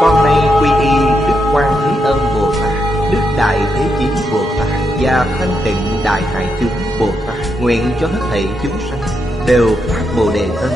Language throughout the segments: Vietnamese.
con nay quy y Đức Quan Thế Âm Bồ Tát, Đức Đại Thế chín Bồ Tát Và Thanh Tịnh Đại Hải Chúng Bồ Tát Nguyện cho hết thảy chúng sanh Đều phát Bồ Đề thân,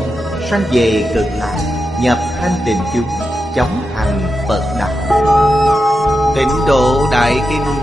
Sanh về cực lạc, Nhập thanh tịnh chúng, Chóng thành Phật Đạo. Tịnh độ Đại Kinh,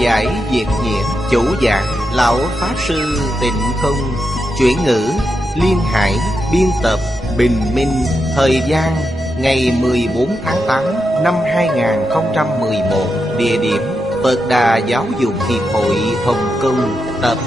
Giải Diệt Nghĩa Chủ giảng Lão Pháp Sư Tịnh Không, Chuyển ngữ, Liên Hải, Biên tập, Bình Minh, Thời gian Ngày 14 tháng 8 năm 2011 Địa điểm Phật Đà Giáo dục Hiệp hội Hồng Kông, Tập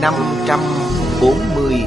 540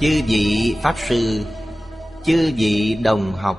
Chư vị Pháp Sư, Chư vị đồng học,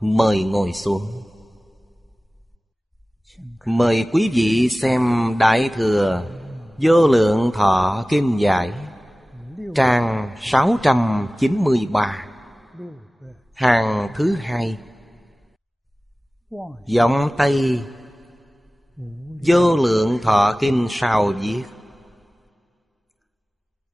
Mời ngồi xuống. Mời quý vị xem Đại Thừa Vô Lượng Thọ kim Giải, Trang 693 Hàng thứ hai. Giọng Tây. Vô lượng thọ kinh sao viết.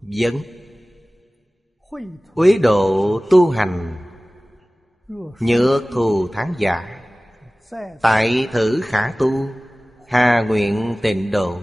Vấn. Quý độ tu hành. Nhược thù tháng giả. Tại thử khả tu. Hà nguyện tịnh độ.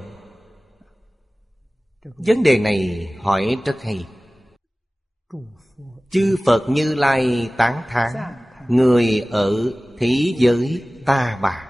Vấn đề này hỏi rất hay. Chư Phật Như Lai tán thán, Người ở thế giới ta bà.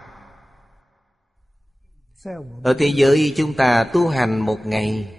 Ở thế giới chúng ta tu hành một ngày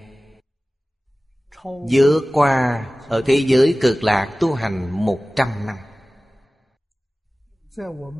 Vượt qua ở thế giới cực lạc tu hành một trăm năm.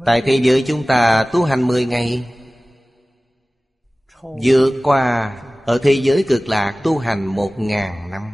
Tại thế giới chúng ta tu hành mười ngày Vượt qua ở thế giới cực lạc tu hành một ngàn năm.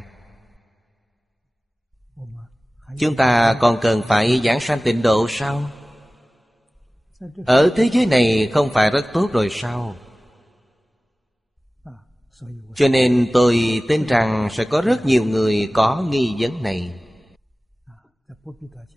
Chúng ta còn cần phải giảng sanh tịnh độ sao? Ở thế giới này không phải rất tốt rồi sao? Cho nên tôi tin rằng sẽ có rất nhiều người có nghi vấn này.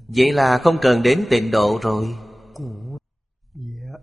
Vậy là không cần đến tịnh độ rồi.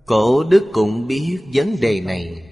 Cổ đức cũng biết vấn đề này.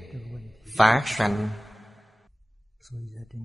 Phát sanh.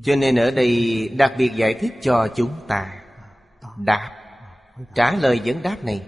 Cho nên ở đây đặc biệt giải thích cho chúng ta. Đáp. Trả lời vấn đáp này.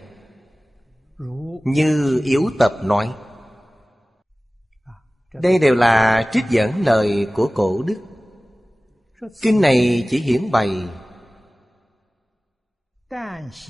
Như yếu tập nói, Đây đều là trích dẫn lời của cổ đức. Kinh này chỉ hiển bày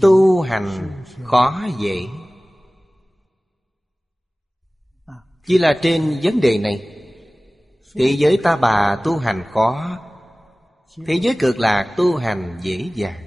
Tu hành khó dễ. Chỉ là trên vấn đề này, Thế giới ta bà tu hành khó, Thế giới cực lạc tu hành dễ dàng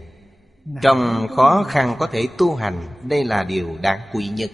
trong khó khăn có thể tu hành, Đây là điều đáng quý nhất.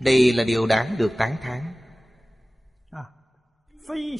Đây là điều đáng được tán thán.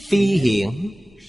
Phi hiển,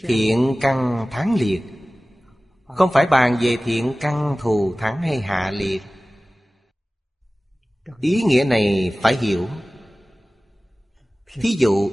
Thiện căn thắng liệt. Không phải bàn về thiện căn thù thắng hay hạ liệt. Ý nghĩa này phải hiểu. Thí dụ,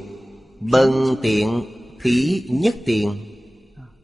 Bần tiện, Thí nhất tiện,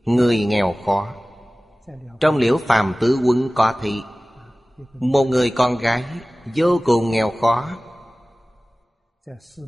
Người nghèo khó trong liễu phàm tứ quân có thị Một người con gái Vô cùng nghèo khó.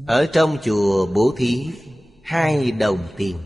Ở trong chùa bố thí, Hai đồng tiền.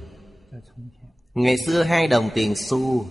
Ngày xưa hai đồng tiền xu.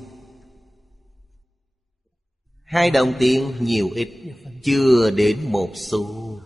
Hai đồng tiền nhiều ít, Chưa đến một xu.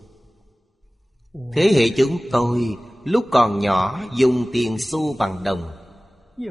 Thế hệ chúng tôi Lúc còn nhỏ dùng tiền xu bằng đồng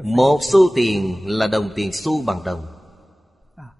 một xu tiền là đồng tiền xu bằng đồng.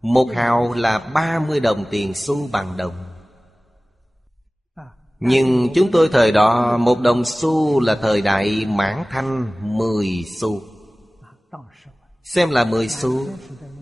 Một hào là ba mươi đồng tiền xu bằng đồng. Nhưng chúng tôi thời đó, Một đồng xu là thời đại mãn thanh mười xu. Xem là mười xu.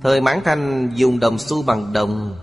Thời mãn thanh dùng đồng xu bằng đồng.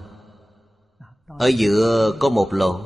Ở giữa có một lỗ.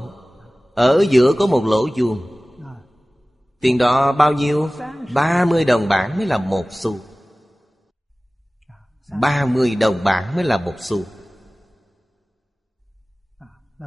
Ở giữa có một lỗ vuông. Tiền đó bao nhiêu? 30 đồng bảng mới là một xu. 30 đồng bảng mới là một xu.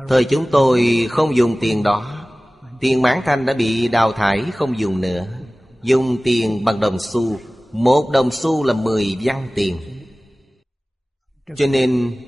Thời chúng tôi không dùng tiền đó. Tiền mãn thanh đã bị đào thải không dùng nữa. Dùng tiền bằng đồng xu. Một đồng xu là mười văn tiền. Cho nên,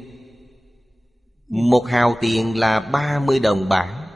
Một hào tiền là ba mươi đồng bảng.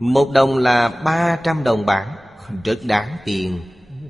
Một đồng là ba trăm đồng bảng. Rất đáng tiền,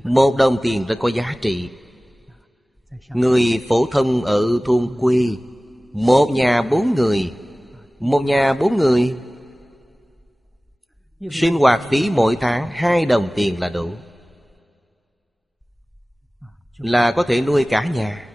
Một đồng tiền rất có giá trị. Người phổ thông ở thôn quê, Một nhà bốn người, Một nhà bốn người. Sinh hoạt phí mỗi tháng hai đồng tiền là đủ. Là có thể nuôi cả nhà.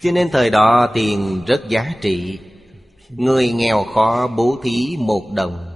Cho nên thời đó tiền rất giá trị. Người nghèo khó bố thí một đồng.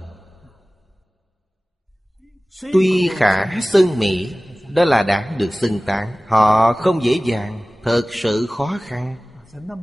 Tuy khả xưng mỹ, Đó là đáng được xưng tán. Họ không dễ dàng, Thật sự khó khăn.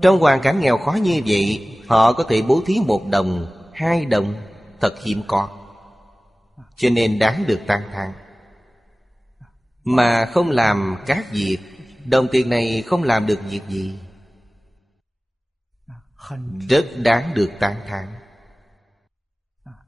Trong hoàn cảnh nghèo khó như vậy, Họ có thể bố thí một đồng, Hai đồng, Thật hiếm có. Cho nên đáng được tăng thang Mà không làm các việc, Đồng tiền này không làm được việc gì. Rất đáng được tán thán.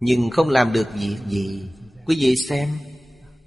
Nhưng không làm được việc gì Quý vị xem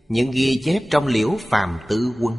Những ghi chép trong liễu phàm tử quân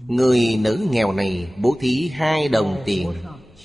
Người nữ nghèo này bố thí hai đồng tiền.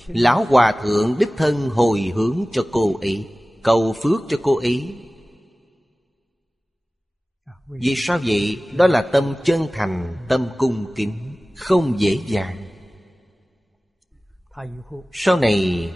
Lão Hòa Thượng đích thân hồi hướng cho cô ấy Cầu phước cho cô ấy. Vì sao vậy? Đó là tâm chân thành, tâm cung kính Không dễ dàng. Sau này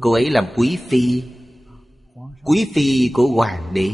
Cô ấy làm quý phi. Quý phi của hoàng đế.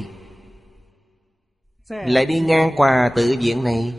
Lại đi ngang qua tự viện này.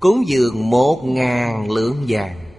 Cúng dường một ngàn lượng vàng.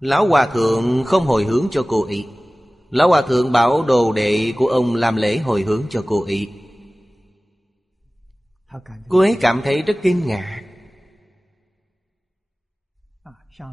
Lão Hòa Thượng không hồi hướng cho cô ấy Lão Hòa Thượng bảo đồ đệ của ông làm lễ hồi hướng cho cô ấy Cô ấy cảm thấy rất kinh ngạc.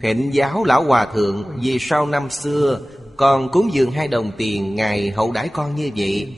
Thịnh giáo Lão Hòa Thượng Vì sau năm xưa con cúng dường hai đồng tiền Ngài hậu đãi con như vậy.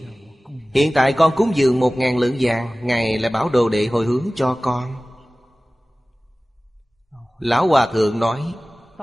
Hiện tại con cúng dường một ngàn lượng vàng Ngài lại bảo đồ đệ hồi hướng cho con. Lão Hòa Thượng nói,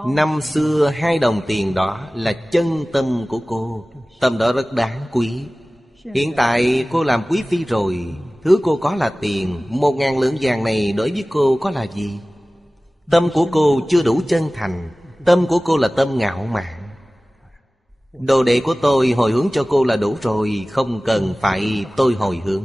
Năm xưa hai đồng tiền đó là chân tâm của cô, Tâm đó rất đáng quý. Hiện tại cô làm quý phi rồi, Thứ cô có là tiền, Một ngàn lượng vàng này đối với cô có là gì? Tâm của cô chưa đủ chân thành, Tâm của cô là tâm ngạo mạn. Đồ đệ của tôi hồi hướng cho cô là đủ rồi, Không cần phải tôi hồi hướng.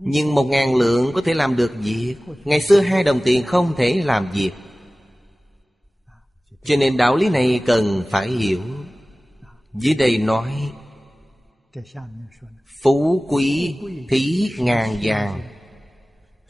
Nhưng một ngàn lượng có thể làm được việc. Ngày xưa hai đồng tiền không thể làm việc. Cho nên đạo lý này cần phải hiểu. Dưới đây nói, Phú quý thí ngàn vàng.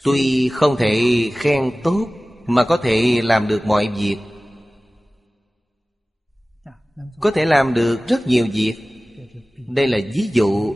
Tuy không thể khen tốt, Mà có thể làm được mọi việc. Có thể làm được rất nhiều việc. Đây là ví dụ.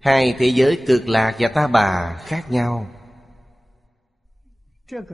Hai thế giới cực lạc và ta bà khác nhau.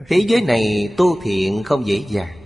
Thế giới này tu thiện không dễ dàng.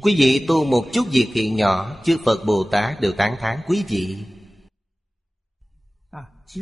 Quý vị tu một chút việc thiện nhỏ, Chư Phật Bồ Tát đều tán thán quý vị.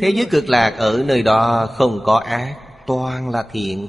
Thế giới cực lạc ở nơi đó không có ác, Toàn là thiện.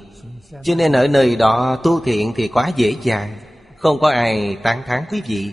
Cho nên ở nơi đó tu thiện thì quá dễ dàng. Không có ai tán thán quý vị.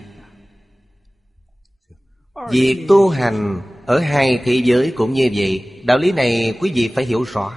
Việc tu hành ở hai thế giới cũng như vậy, Đạo lý này quý vị phải hiểu rõ.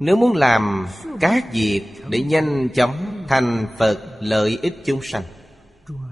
Nếu muốn làm các việc để nhanh chóng thành Phật lợi ích chúng sanh,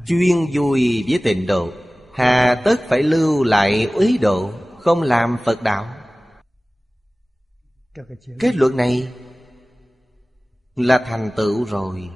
Chuyên vui với tịnh độ, Hà tất phải lưu lại ý độ, Không làm Phật đạo. Kết luận này Là thành tựu rồi.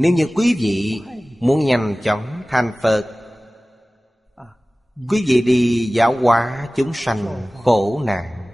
Nếu như quý vị muốn nhanh chóng thành Phật, Quý vị đi giáo hóa chúng sanh khổ nạn.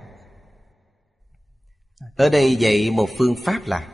Ở đây dạy một phương pháp là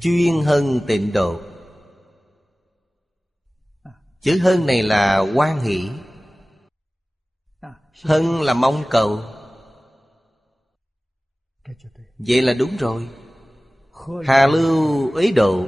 Chuyên hơn tịnh độ. Chữ hơn này là quan hỷ. Hân là mong cầu. Vậy là đúng rồi. Hà lưu ý độ.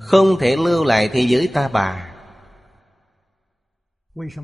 Không thể lưu lại thế giới ta bà.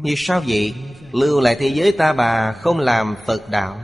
Vì sao vậy? Lưu lại thế giới ta bà Không làm Phật đạo.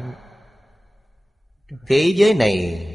Thế giới này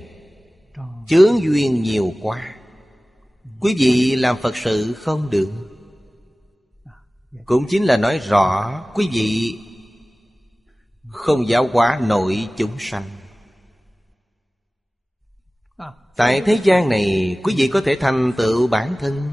Chướng duyên nhiều quá. Quý vị làm Phật sự không được. Cũng chính là nói rõ, Quý vị Không giáo hóa nội chúng sanh. Tại thế gian này, Quý vị có thể thành tựu bản thân.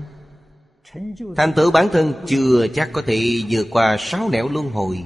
Thành tựu bản thân chưa chắc có thể vượt qua sáu nẻo luân hồi.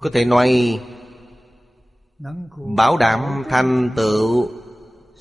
Có thể nói, Bảo đảm thành tựu,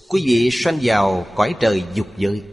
Quý vị sanh vào cõi trời dục giới.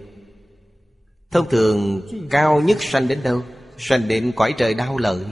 Thông thường, cao nhất sanh đến đâu? Sanh đến cõi trời đau lợi.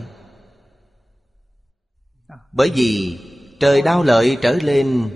Bởi vì trời đau lợi trở lên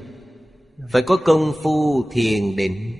phải có công phu thiền định.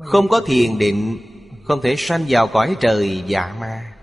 Không có thiền định, Không thể sanh vào cõi trời dạ ma.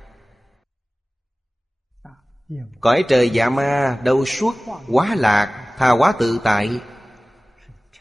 Cõi trời dạ ma đâu suốt, Quá lạc, Tha quá tự tại.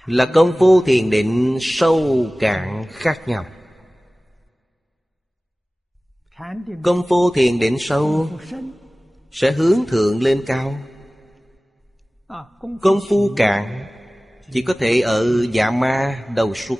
Là công phu thiền định sâu cạn khác nhau. Công phu thiền định sâu Sẽ hướng thượng lên cao. Công phu cạn Chỉ có thể ở dạ ma đầu suốt.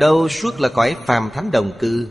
Đầu suốt là cõi phàm thánh đồng cư.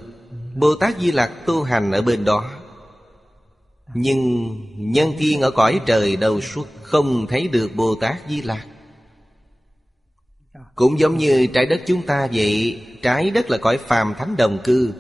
Bồ Tát Di Lặc tu hành ở bên đó. Nhưng nhân thiên ở cõi trời đầu suốt Không thấy được Bồ Tát Di Lặc. Cũng giống như trái đất chúng ta vậy, Trái đất là cõi phàm thánh đồng cư.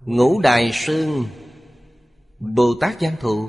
Ngũ Đài Sơn Bồ Tát Giang Thụ.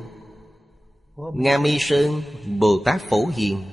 Nga Mi Sơn Bồ Tát Phổ Hiền.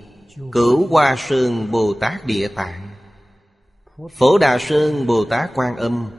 Cửu Hoa Sơn Bồ Tát Địa Tạng. Phổ Đà Sơn Bồ Tát Quan Âm.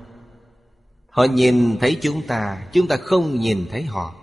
Họ nhìn thấy chúng ta Chúng ta không nhìn thấy họ.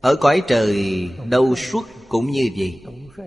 Ở cõi trời đâu suốt cũng như vậy.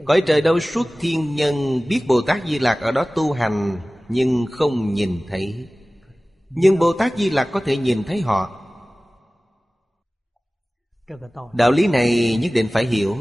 Cõi trời đâu suốt thiên nhân Biết Bồ Tát Di Lạc ở đó tu hành, Nhưng không nhìn thấy. Nhưng Bồ Tát Di Lạc có thể nhìn thấy họ. Đạo lý này nhất định phải hiểu.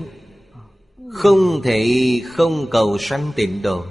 Không thể không cầu sanh tịnh độ.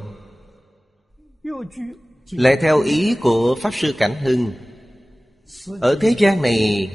Lại theo ý của Pháp Sư Cảnh Hưng, Ở thế gian này,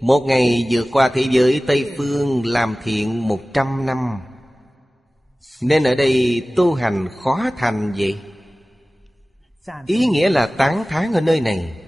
Một ngày vượt qua thế giới Tây Phương làm thiện một trăm năm, Nên ở đây tu hành khó thành vậy. Ý nghĩa là tán tháng ở nơi này.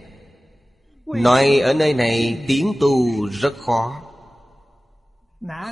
Nói ở nơi này tiến tu rất khó.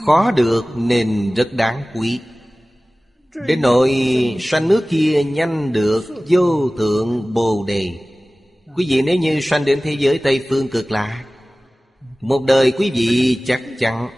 Khó được nên rất đáng quý. Đến nỗi sanh nước kia nhanh được vô thượng bồ đề. Quý vị nếu như sanh đến thế giới Tây Phương cực lạ, Một đời quý vị chắc chắn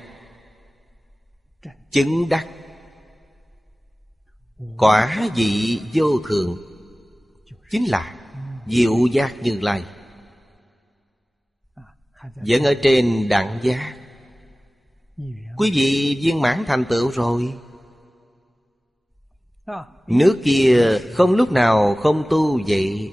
Chứng đắc. Quả vị vô thượng Chính là diệu giác như lai. Vẫn ở trên đẳng giác. Quý vị viên mãn thành tựu rồi. Nước kia không lúc nào không tu vậy.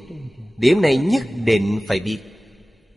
Điểm này nhất định phải biết.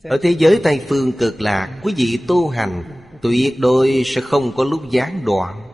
Ở thế giới Tây Phương cực lạc, Quý vị tu hành, Tuyệt đối sẽ không có lúc gián đoạn.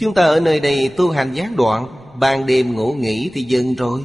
Chúng ta ở nơi đây tu hành gián đoạn, Ban đêm ngủ nghỉ thì dừng rồi.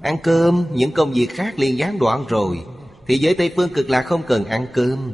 Ăn cơm, Những công việc khác liền gián đoạn rồi. Thế giới Tây Phương cực lạc không cần ăn cơm.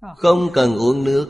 Không cần uống nước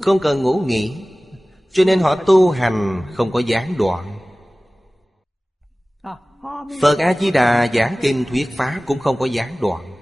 Không cần ngủ nghỉ. Cho nên họ tu hành không có gián đoạn. Phật A-di-đà giảng kinh thuyết pháp cũng không có gián đoạn.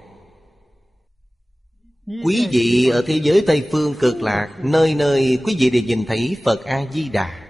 Quý vị ở thế giới Tây Phương cực lạc Nơi nơi quý vị đều nhìn thấy Phật A-di-đà.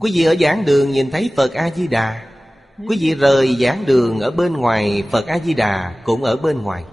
Quý vị ở giảng đường nhìn thấy Phật A-di-đà. Quý vị rời giảng đường ở bên ngoài Phật A-di-đà cũng ở bên ngoài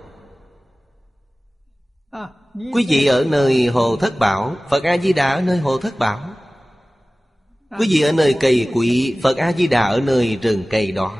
Quý vị ở nơi Hồ Thất Bảo, Phật A-di-đà ở nơi Hồ Thất Bảo. Quý vị ở nơi cây quỷ Phật A-di-đà ở nơi rừng cây đó.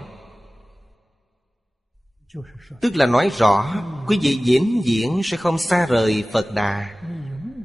Tức là nói rõ, Quý vị diễn diễn sẽ không xa rời Phật Đà.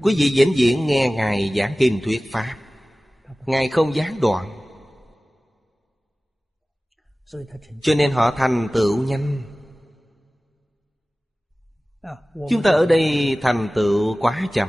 Quý vị diễn diễn nghe Ngài giảng kinh thuyết Pháp. Ngài không gián đoạn. Cho nên họ thành tựu nhanh. Chúng ta ở đây thành tựu quá chậm.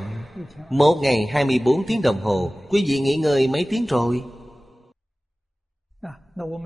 Một ngày 24 tiếng đồng hồ. Quý vị nghỉ ngơi mấy tiếng rồi?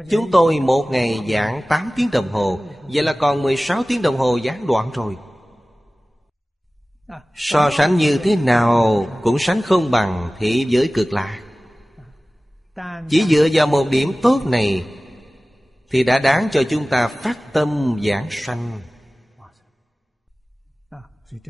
Chúng tôi một ngày giảng 8 tiếng đồng hồ. Vậy là còn 16 tiếng đồng hồ gián đoạn rồi. So sánh như thế nào Cũng sánh không bằng thế giới cực lạc Chỉ dựa vào một điểm tốt này Thì đã đáng cho chúng ta phát tâm giảng sanh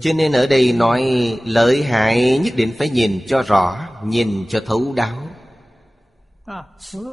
cho nên ở đây nói Lợi hại nhất định phải nhìn cho rõ, Nhìn cho thấu đáo.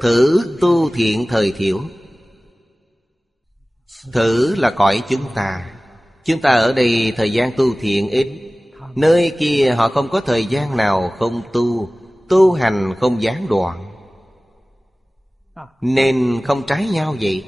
Thử tu thiện thời thiểu. Thử là cõi chúng ta. Chúng ta ở đây thời gian tu thiện ít. Nơi kia họ không có thời gian nào không tu. Tu hành không gián đoạn. Nên không trái nhau vậy.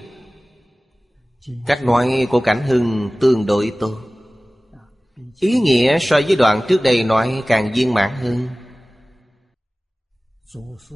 Cách nói của Cảnh Hưng tương đối tốt. Ý nghĩa so với đoạn trước đây nói càng viên mãn hơn.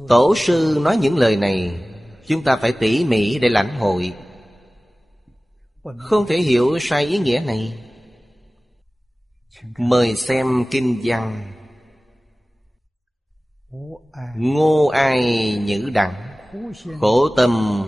Tổ sư nói những lời này, Chúng ta phải tỉ mỉ để lãnh hội. Không thể hiểu sai ý nghĩa này. Mời xem kinh văn. Ngô ai nhữ đặng Khổ tâm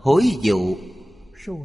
hối dụ,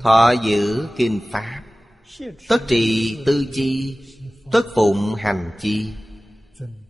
Thọ giữ kinh pháp. Tất trì tư chi, Tất phụng hành chi.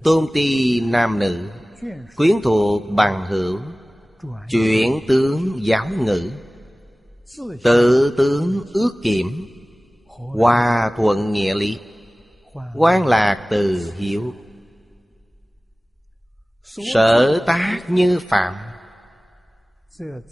Tôn ti nam nữ, Quyến thuộc bằng hữu. Chuyển tướng giáo ngữ. Tự tướng ước kiểm. Hòa thuận nghĩa lý. Quan lạc từ hiểu Sở tác như phạm.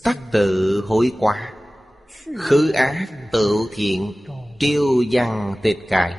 Tắc tự hối quả Khứ ác tự thiện. Triêu văn tịch cải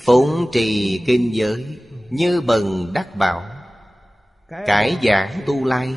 Phụng trì kinh giới Như bần đắc bảo. Cải giảng tu lai,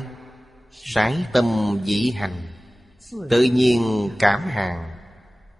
Sái tâm dĩ hành. Tự nhiên cảm hàng,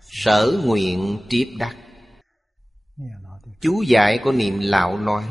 Sở nguyện triếp đắc. Chú giải của niệm lão nói,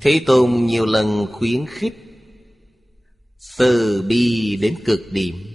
Thế Tôn nhiều lần khuyến khích, Từ bi đến cực điểm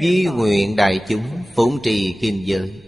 Duy nguyện đại chúng phụng trì kinh giới.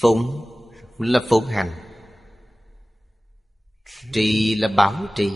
Phụng. Là phụng hành. Trì là bảo trì.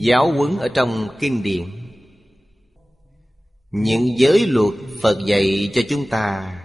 Giáo huấn ở trong kinh điển. Những giới luật Phật dạy cho chúng ta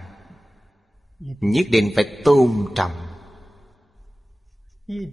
Nhất định phải tôn trọng.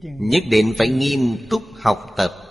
Nhất định phải nghiêm túc học tập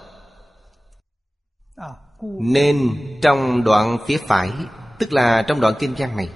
Nên trong đoạn phía phải Tức là trong đoạn kinh văn này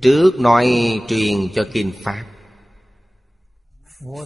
Trước nói truyền cho kinh Pháp.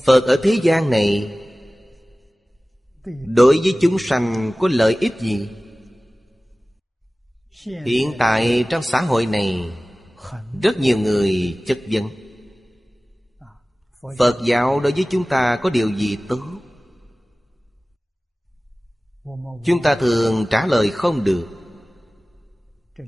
Phật ở thế gian này Đối với chúng sanh có lợi ích gì? Hiện tại trong xã hội này Rất nhiều người chất vấn. Phật giáo đối với chúng ta có điều gì tốt Chúng ta thường trả lời không được.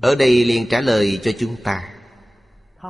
Ở đây liền trả lời cho chúng ta.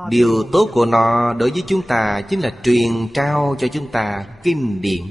Điều tốt của nó đối với chúng ta Chính là truyền trao cho chúng ta kinh điển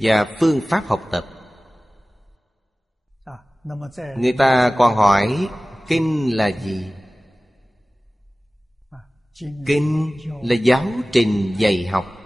Và phương pháp học tập. Người ta còn hỏi, Kinh là gì? Kinh là giáo trình dạy học.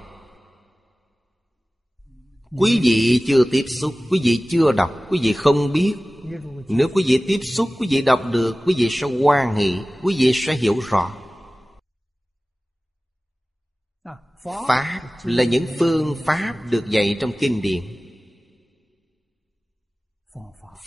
Quý vị chưa tiếp xúc Quý vị chưa đọc Quý vị không biết. Nếu quý vị tiếp xúc Quý vị đọc được Quý vị sẽ quan hệ Quý vị sẽ hiểu rõ. Pháp là những phương pháp được dạy trong kinh điển.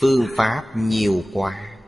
Phương pháp nhiều quá.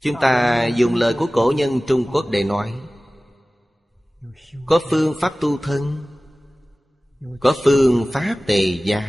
Chúng ta dùng lời của cổ nhân Trung Quốc để nói Có phương pháp tu thân có phương pháp tề gia,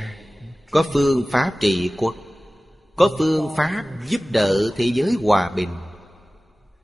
Có phương pháp trị quốc, Có phương pháp giúp đỡ thế giới hòa bình,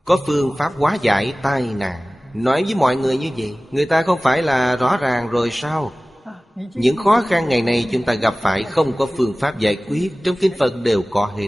Có phương pháp hóa giải tai nạn. Nói với mọi người như vậy, Người ta không phải là rõ ràng rồi sao? Những khó khăn ngày nay chúng ta gặp phải Không có phương pháp giải quyết, Trong kinh Phật đều có hết.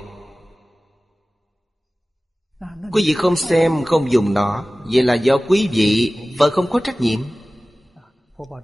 Quý vị không xem, không dùng nó. Vậy là do quý vị Phật không có trách nhiệm.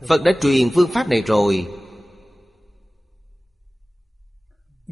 Phật đã truyền phương pháp này rồi.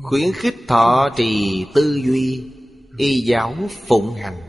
Khuyến khích thọ trì tư duy, Y giáo phụng hành.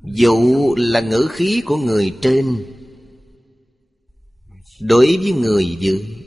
Dụ là ngữ khí của người trên. Đối với người dưới.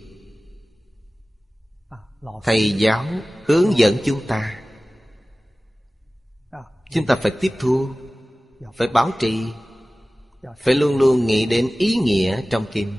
Thầy giáo hướng dẫn chúng ta. Chúng ta phải tiếp thu, Phải bảo trì. Phải luôn luôn nghĩ đến ý nghĩa trong kinh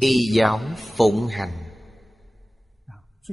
Y giáo phụng hành.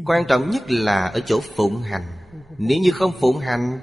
Quan trọng nhất là ở chỗ phụng hành. Nếu như không phụng hành,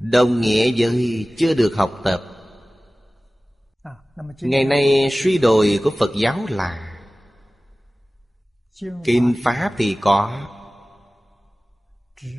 Đồng nghĩa với chưa được học tập. Ngày nay suy đồi của Phật giáo là Kinh Pháp thì có,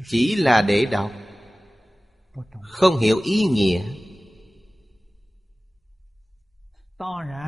Chỉ là để đọc. Không hiểu ý nghĩa.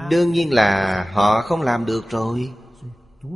Đương nhiên là họ không làm được rồi.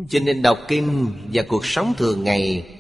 Cho nên đọc kinh và cuộc sống thường ngày,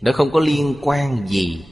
Nó không có liên quan gì.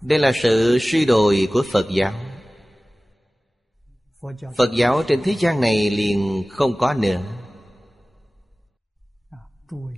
Đây là sự suy đồi của Phật giáo. Phật giáo trên thế gian này liền không có nữa.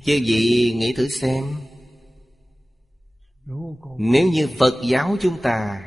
Chư vị nghĩ thử xem. Nếu như Phật giáo chúng ta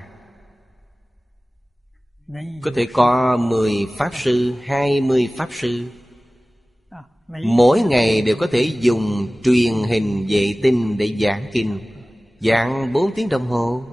Có thể có 10 Pháp Sư, 20 Pháp Sư Mỗi ngày đều có thể dùng truyền hình vệ tinh để giảng kinh Giảng 4 tiếng đồng hồ.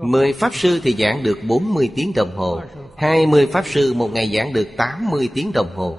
Mười Pháp Sư thì giảng được 40 tiếng đồng hồ 20 Pháp Sư một ngày giảng được 80 tiếng đồng hồ.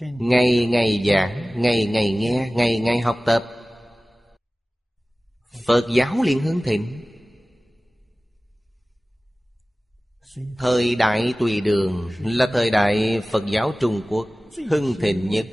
Ngày ngày giảng, ngày ngày nghe, ngày ngày học tập. Phật giáo liền hưng thịnh Thời đại tùy đường là thời đại Phật giáo Trung Quốc hưng thịnh nhất.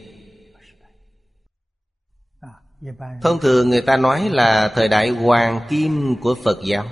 Thông thường người ta nói là thời đại hoàng kim của Phật giáo.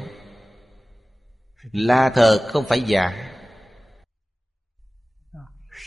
Là thật không phải giả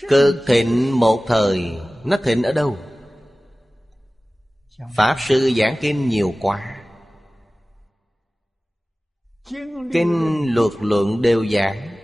Cực thịnh một thời, Nó thịnh ở đâu? Pháp sư giảng kinh nhiều quá. Kinh luật luận đều giảng.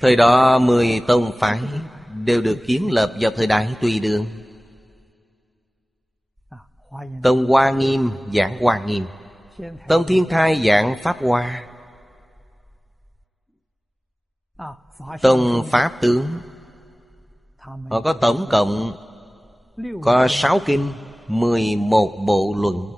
Thời đó mười tông phái Đều được kiến lập vào thời đại tùy đường. Tông Hoa Nghiêm giảng Hoa Nghiêm. Tông Thiên Thai giảng Pháp Hoa. Tông Pháp Tướng Họ có tổng cộng Có sáu kinh mười một bộ luận.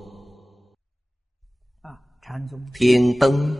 Thiên Tông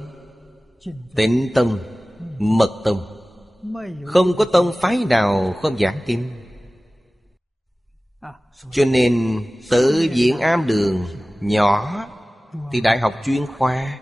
Tịnh Tông Mật Tông Không có tông phái nào không giảng kinh. Cho nên tự viện am đường Nhỏ Thì đại học chuyên khoa.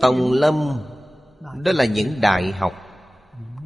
Tông Lâm Đó là những đại học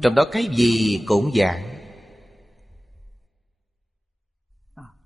trong đó cái gì cũng giảng.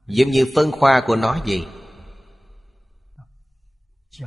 Giống như phân khoa của nó vậy.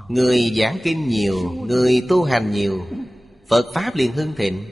Người giảng kinh nhiều, Người tu hành nhiều, Phật Pháp liền hưng thịnh.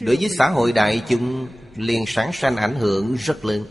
Đối với xã hội đại chúng, liền sản sanh ảnh hưởng rất lớn.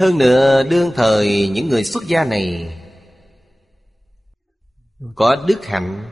Hơn nữa, đương thời những người xuất gia này Có đức hạnh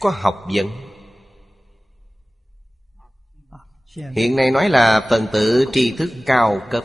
có học vấn. Hiện nay nói là phần tử tri thức cao cấp.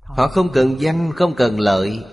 Họ không cần danh, không cần lợi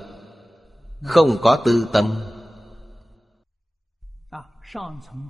Không có tư tâm.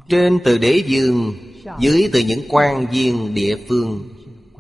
Trên từ đế dương Dưới từ những quan viên địa phương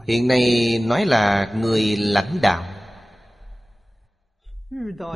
Hiện nay nói là người lãnh đạo.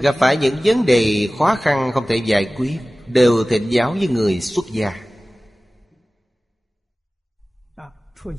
Gặp phải những vấn đề khó khăn không thể giải quyết Đều thịnh giáo với người xuất gia.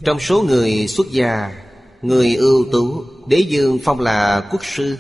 Trong số người xuất gia, Người ưu tú, Đế dương phong là quốc sư.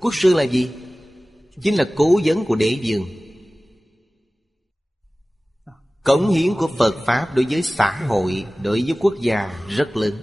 Quốc sư là gì? Chính là cố vấn của đế dương Cống hiến của Phật Pháp đối với xã hội, Đối với quốc gia rất lớn.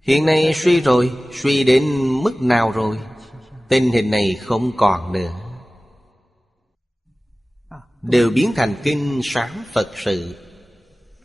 Hiện nay suy rồi, Suy đến mức nào rồi? Tình hình này không còn nữa. Đều biến thành kinh sáng Phật sự.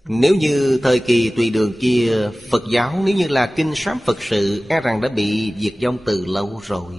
Nếu như thời kỳ tùy đường kia Phật giáo, nếu như là kinh sám Phật sự E rằng đã bị diệt vong từ lâu rồi.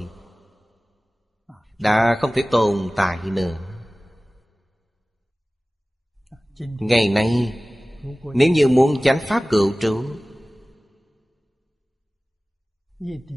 Đã không thể tồn tại nữa. Ngày nay, Nếu như muốn chánh pháp cựu trú,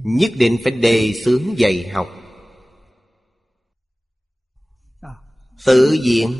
Nhất định phải đề xướng dạy học. Tự viện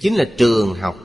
chính là trường học.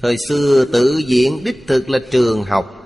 Thời xưa tự viện đích thực là trường học.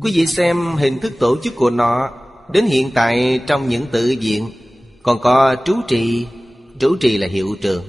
Quý vị xem hình thức tổ chức của nó Đến hiện tại trong những tự viện Còn có trú trì Trú trì là hiệu trưởng.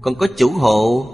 Còn có chủ hộ.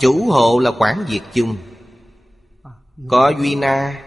Chủ hộ là quản việc chung. Có Duy Na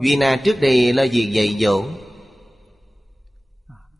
Duy trước đây là việc dạy dỗ?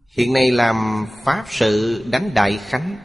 Hiện nay làm Pháp sự đánh Đại Khánh.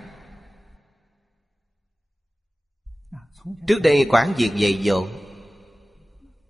Trước đây quản việc dạy dỗ.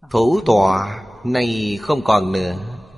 Thủ tọa nay không còn nữa.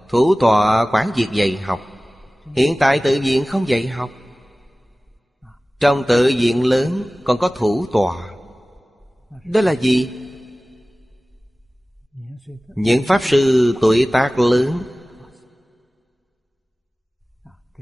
Thủ tọa quản việc dạy học. Hiện tại tự viện không dạy học. Trong tự viện lớn còn có thủ tọa. Đó là gì? Những Pháp sư tuổi tác lớn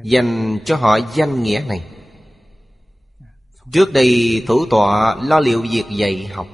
Dành cho họ danh nghĩa này. Trước đây, thủ tọa lo liệu việc dạy học.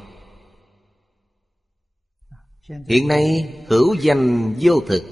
Hiện nay, hữu danh vô thực.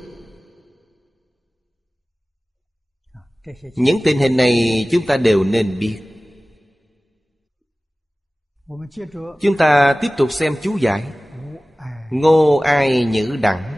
Những tình hình này chúng ta đều nên biết. Chúng ta tiếp tục xem chú giải. Ngô ai nhữ đẳng,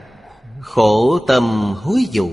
Khổ tâm hối dụ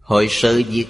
Hội sự diệt,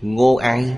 Ngô ai?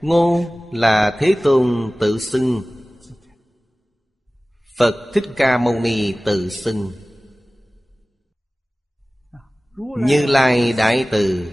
Ngô là Thế Tôn tự xưng. Phật Thích Ca Mâu Ni tự xưng. Như Lai Đại Từ.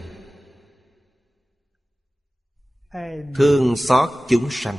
Thương xót chúng sanh.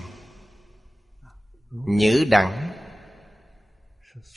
Nhữ đẳng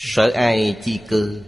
Sở ai chi cư?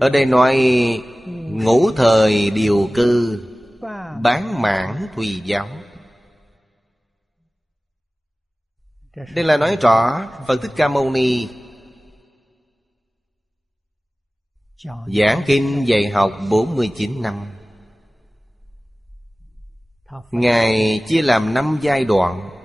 Ở đây nói, Ngũ thời điều cư, Bán mãn thùy giáo. Đây là nói rõ Phật Thích Ca Mâu Ni. Giảng kinh dạy học 49 năm. Ngài chia làm năm giai đoạn.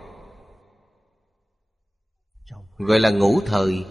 Gọi là ngũ thời.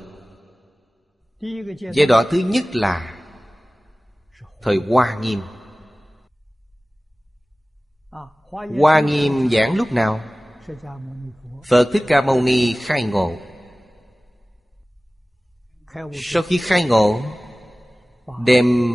Giai đoạn thứ nhất là Thời Hoa Nghiêm. Hoa Nghiêm giảng lúc nào? Phật Thích Ca Mâu Ni khai ngộ. Sau khi khai ngộ, Đem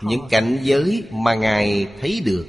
những cảnh giới mà Ngài thấy được,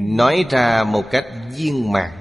Nói ra một cách viên mãn.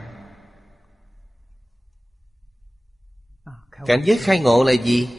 Cảnh giới khai ngộ là gì?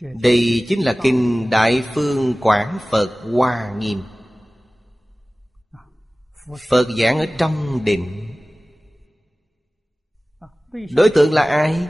Đây chính là Kinh Đại Phương Quảng Phật Hoa Nghiêm Phật giảng ở trong định Đối tượng là ai?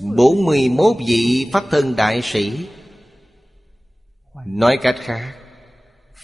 41 vị Pháp thân đại sĩ Nói cách khác,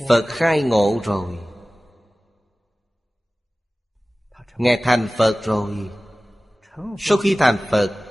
Phật khai ngộ rồi Nghe thành Phật rồi sau khi thành Phật,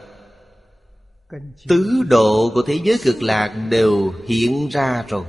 Tứ độ của thế giới cực lạc đều hiện ra rồi.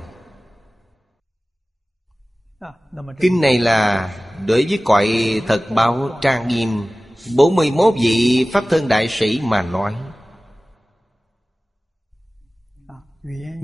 Kinh này là đối với cõi thật báo trang nghiêm 41 vị Pháp thân đại sĩ mà nói.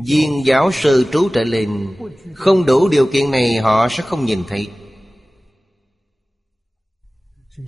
Viên giáo sư trú trở lên, Không đủ điều kiện này họ sẽ không nhìn thấy.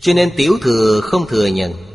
Cho nên tiểu thừa không thừa nhận.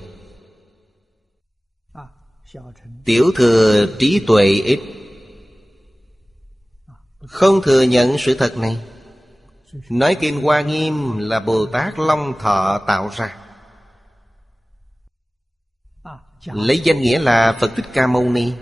Tiểu thừa trí tuệ ít. Không thừa nhận sự thật này. Nói Kinh Hoa Nghiêm là Bồ Tát Long Thọ tạo ra. Lấy danh nghĩa là Phật Thích Ca Mâu Ni.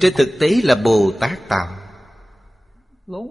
Trên thực tế là Bồ Tát tạo.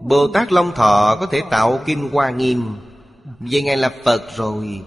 Bồ Tát Long Thọ có thể tạo Kinh Hoa Nghiêm. Vậy Ngài là Phật rồi.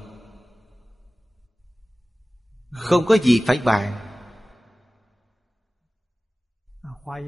Không có gì phải bàn.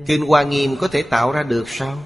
Kinh Hoa Nghiêm có thể tạo ra được sao?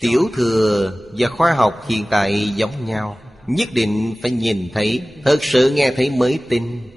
Tiểu thừa và khoa học hiện tại giống nhau, Nhất định phải nhìn thấy, Thật sự nghe thấy mới tin.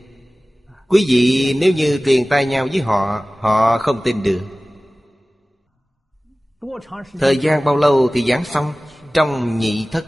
Quý vị, nếu như truyền tai nhau với họ Họ không tin được. Thời gian bao lâu thì giảng xong Trong nhị thất?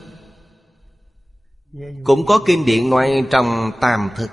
Cũng có kinh điển nói trong tam thực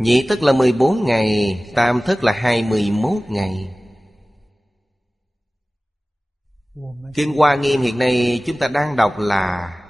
Nhị thức là 14 ngày, Tam thức là 21 ngày. Kinh Hoa Nghiêm hiện nay chúng ta đang đọc là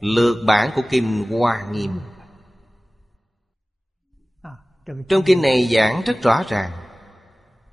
Lược bản của Kinh Hoa Nghiêm. Trong kinh này giảng rất rõ ràng.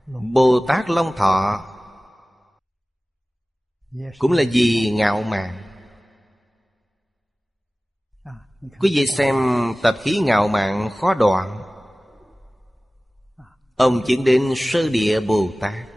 Bồ Tát Long Thọ Cũng là gì ngạo mạn. Quý vị xem tập khí ngạo mạn khó đoạn. Ông chuyển đến sơ địa Bồ Tát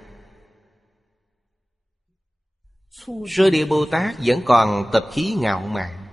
Sơ địa Bồ Tát vẫn còn tập khí ngạo mạn.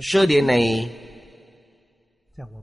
Sơ địa này,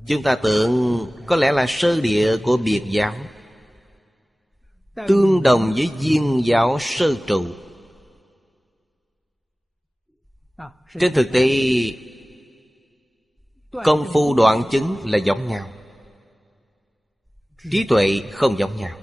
Chúng ta tưởng có lẽ là sơ địa của biệt giáo, Tương đồng với viên giáo sơ trụ. Trên thực tế, Công phu đoạn chứng là giống nhau, Trí tuệ không giống nhau.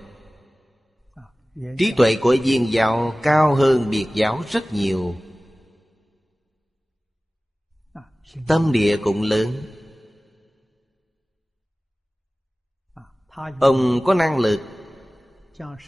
Trí tuệ của viên giáo cao hơn biệt giáo rất nhiều. Tâm địa cũng lớn. Ông có năng lực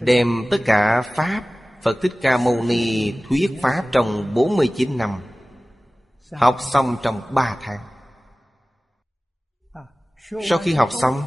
Đem tất cả Pháp, Phật Thích Ca Mâu Ni thuyết Pháp trong 49 năm, Học xong trong 3 tháng. Sau khi học xong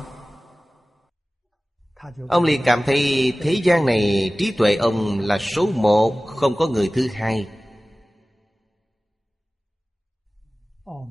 Ông liền cảm thấy thế gian này trí tuệ ông là số một, Không có người thứ hai.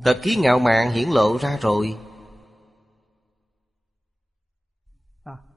Tật khí ngạo mạn hiển lộ ra rồi.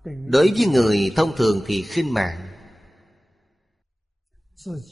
Đối với người thông thường thì khinh mạng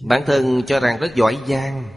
Bản thân cho rằng rất giỏi giang.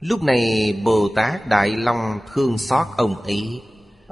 Lúc này Bồ Tát Đại Long thương xót ông ấy.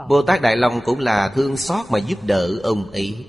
Bồ Tát Đại Long cũng là thương xót mà giúp đỡ ông ấy.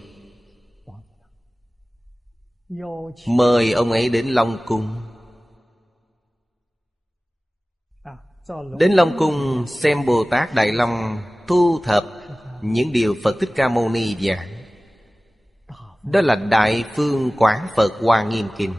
Mời ông ấy đến Long Cung. Đến Long Cung xem Bồ Tát Đại Long thu thập những điều Phật Thích Ca Mâu Ni giảng Đó là Đại Phương Quán Phật Hoa Nghiêm Kinh.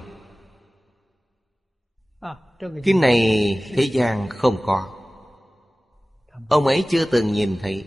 Kinh này thế gian không có. Ông ấy chưa từng nhìn thấy.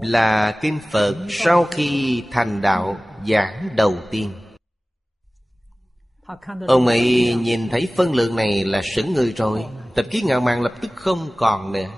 Là kinh Phật sau khi thành đạo giảng đầu tiên. Ông ấy nhìn thấy phân lượng này là sững người rồi. Tập khí ngạo mạn lập tức không còn nữa.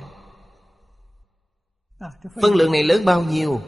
Phân lượng này lớn bao nhiêu?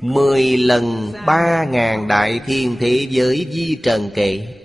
Mười lần ba ngàn đại thiên thế giới di trần kệ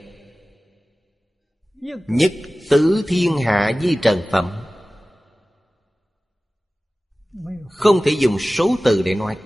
Nhất tứ thiên hạ di trần phẩm. Không thể dùng số từ để nói.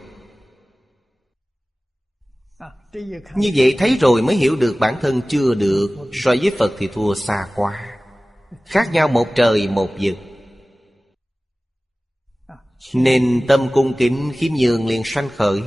Như vậy thấy rồi mới hiểu được bản thân chưa được So với Phật thì thua xa quá. Khác nhau một trời, một vực. Nên tâm cung kính khiêm nhường liền sanh khởi.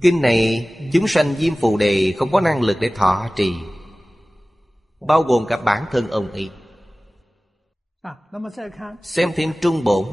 Kinh này chúng sanh diêm phù đề không có năng lực để thọ trì, Bao gồm cả bản thân ông ấy. Xem thêm trung bổn.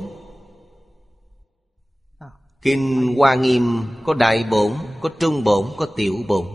Kinh Hoa Nghiêm có đại bổn, có trung bổn, có tiểu bổn.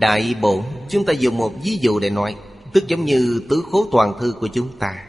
Đại bổn Chúng ta dùng một ví dụ để nói Tức giống như tứ khố toàn thư của chúng ta.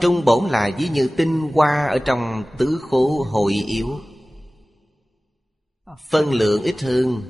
Trung bổn. Là ví như tinh hoa Ở trong tứ khố hội yếu. Phân lượng ít hơn.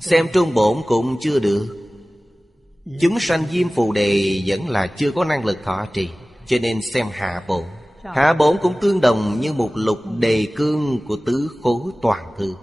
Xem trung bổn cũng chưa được Chúng sanh diêm phù đề Vẫn là chưa có năng lực thọ trì Cho nên xem hạ bổn Hạ bổn cũng tương đồng như một lục đề cương Của tứ khố toàn thư.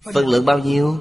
Phân lượng bao nhiêu?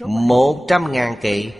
Một trăm ngàn kệ.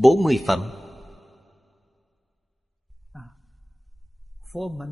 Bốn mươi phẩm.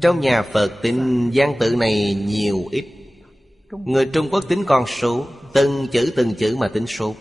Trong nhà Phật tính gian tự này nhiều ít Người Trung Quốc tính con số, Từng chữ từng chữ mà tính số.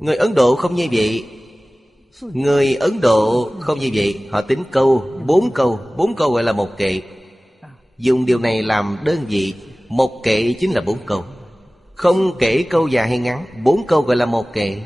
Người Ấn Độ không như vậy. Người Ấn Độ không như vậy, Họ tính câu, Bốn câu Bốn câu gọi là một kệ. Dùng điều này làm đơn vị, Một kệ chính là bốn câu. Không kể câu dài hay ngắn, Bốn câu gọi là một kệ.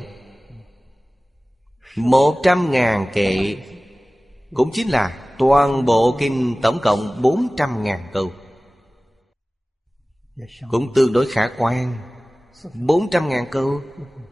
Một trăm ngàn kệ, Cũng chính là toàn bộ kinh tổng cộng bốn trăm ngàn câu. Cũng tương đối khả quan. 400.000 câu,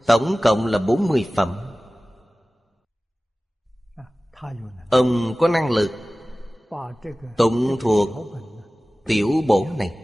Tổng cộng là 40 phẩm. Ông có năng lực Tụng thuộc tiểu bổn này.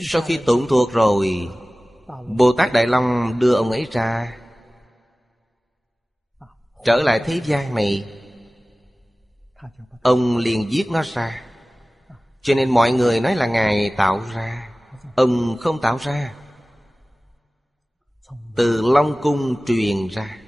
Sau khi tụng thuộc rồi Bồ Tát Đại Long đưa ông ấy ra. Trở lại thế gian này, Ông liền giết nó ra. Cho nên mọi người nói là Ngài tạo ra Ông không tạo ra. Từ Long Cung truyền ra.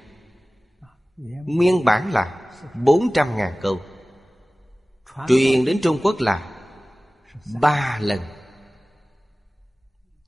Nguyên bản là 400.000 câu. Truyền đến Trung Quốc là ba lần.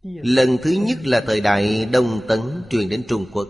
Lần thứ nhất là thời đại Đông Tấn truyền đến Trung Quốc.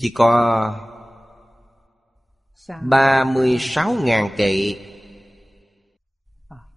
Chỉ có 36.000 kệ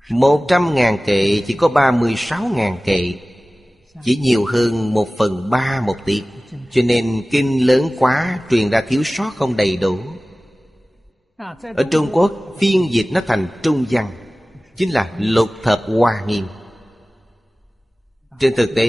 một trăm ngàn kệ chỉ có 36.000 kệ Chỉ nhiều hơn một phần ba một tỷ. Cho nên kinh lớn quá, truyền ra thiếu sót không đầy đủ. Ở Trung Quốc, phiên dịch nó thành trung văn, Chính là lục thập hoa nghiêm. Trên thực tế,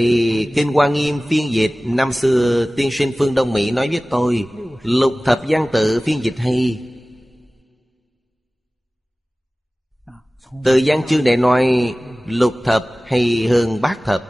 Kinh Hoa Nghiêm phiên dịch, Năm xưa tiên sinh phương Đông Mỹ nói với tôi, Lục thập văn tự phiên dịch hay Từ gian chương để nói lục thập hay hơn bát thập?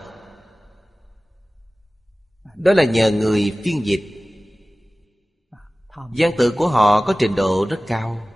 Đó là nhờ người phiên dịch. Văn tự của họ có trình độ rất cao.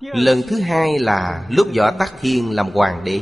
Lần thứ hai là lúc Võ Tắc Thiên làm hoàng đế.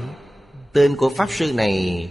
Tên của Pháp Sư này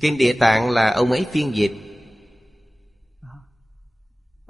Kinh Địa Tạng là ông ấy phiên dịch.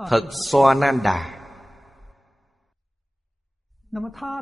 Thật xoa nan đà.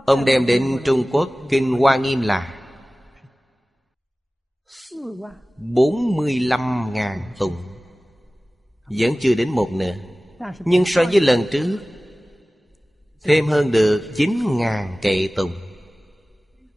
Ông đem đến Trung Quốc Kinh Hoa Nghiêm là 45.000 tùng Vẫn chưa đến một nửa. Nhưng so với lần trước, Thêm hơn được 9.000 kệ tùng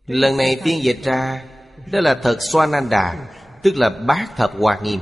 Lần này phiên dịch ra, Đó là thật xoa nan đà Tức là bát thập hoa nghiêm.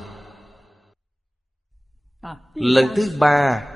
Lần thứ ba,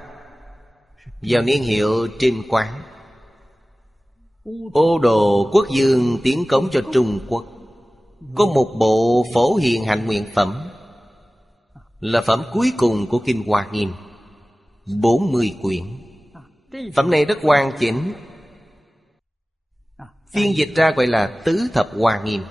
Vào niên hiệu Trinh Quán. Ô đồ quốc dương tiến cống cho Trung Quốc. Có một bộ phổ hiền hạnh nguyện phẩm. Là phẩm cuối cùng của Kinh Hoa Nghiêm. 40 quyển. Phẩm này rất hoàn chỉnh. Phiên dịch ra gọi là Tứ Thập Hoa Nghiêm.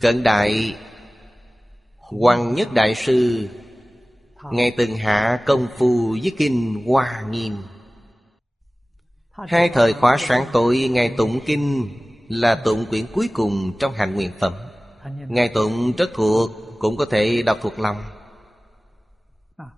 Cận đại Hoàng Nhất Đại Sư, Ngài từng hạ công phu với Kinh Hoa Nghiêm. Hai thời khóa sáng tội Ngài tụng kinh Là tụng quyển cuối cùng trong hành nguyện phẩm. Ngài tụng rất thuộc, Cũng có thể đọc thuộc lòng.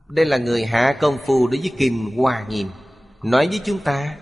Đây là người hạ công phu đối với kinh Hoa Nghiêm. Nói với chúng ta,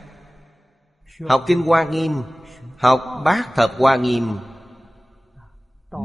Học kinh Hoa Nghiêm, Học bát thập Hoa Nghiêm,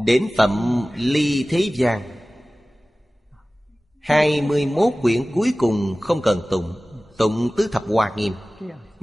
Đến phẩm ly thế gian. 21 quyển cuối cùng không cần tụng Tụng tứ thập Hoa Nghiêm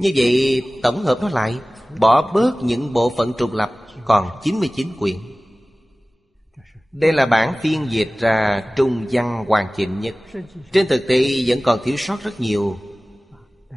như vậy, tổng hợp nó lại, Bỏ bớt những bộ phận trùng lập, Còn 99 quyển Đây là bản phiên dịch ra trung văn hoàn chỉnh nhất. Trên thực tế, vẫn còn thiếu sót rất nhiều.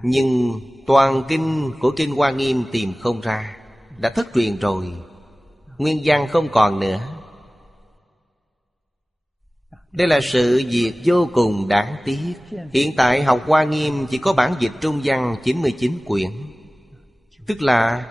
Nhưng toàn kinh của Kinh Hoa Nghiêm tìm không ra, Đã thất truyền rồi. Nguyên văn không còn nữa đây là sự việc vô cùng đáng tiếc. Hiện tại học Hoa Nghiêm chỉ có bản dịch trung văn 99 quyển. Tức là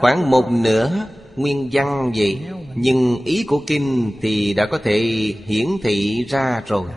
Khoảng một nửa nguyên văn vậy, Nhưng ý của kinh thì đã có thể hiển thị ra rồi.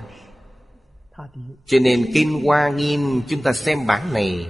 Cho nên Kinh Hoa Nghiêm chúng ta xem bản này.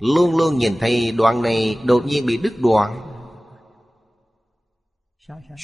Luôn luôn nhìn thấy đoạn này đột nhiên bị đứt đoạn.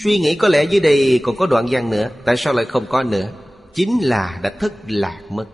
Suy nghĩ có lẽ dưới đây còn có đoạn văn nữa. Tại sao lại không có nữa? Chính là đã thất lạc mất.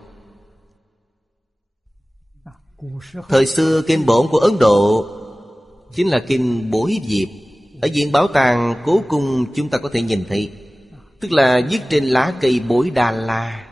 Thời xưa kinh bổn của Ấn Độ Chính là kinh bối diệp. Ở viện bảo tàng cố cung chúng ta có thể nhìn thấy, Tức là viết trên lá cây bối đà la.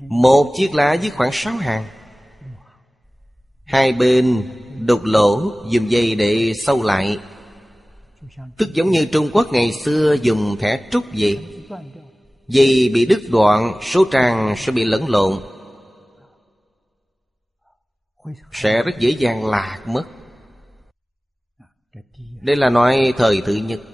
Một chiếc lá viết khoảng sáu hàng. Hai bên đục lỗ dùng dây để sâu lại. Tức giống như Trung Quốc ngày xưa dùng thẻ trúc vậy. Vì bị đứt đoạn, Số trang sẽ bị lẫn lộn. Sẽ rất dễ dàng lạc mất. Đây là nói thời thứ nhất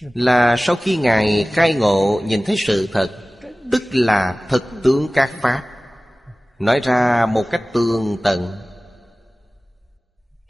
Là sau khi Ngài khai ngộ, nhìn thấy sự thật, Tức là thực tướng các Pháp. Nói ra một cách tường tận.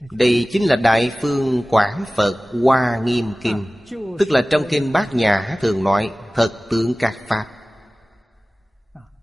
Đây chính là Đại Phương Quảng Phật Hoa Nghiêm Kinh. Tức là trong Kinh Bát Nhã thường nói, Thật tướng các Pháp.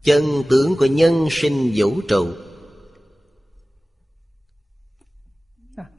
Chân tướng của nhân sinh vũ trụ.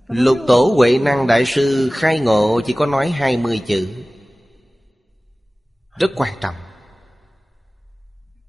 Lục tổ Huệ Năng Đại Sư khai ngộ chỉ có nói hai mươi chữ. Rất quan trọng.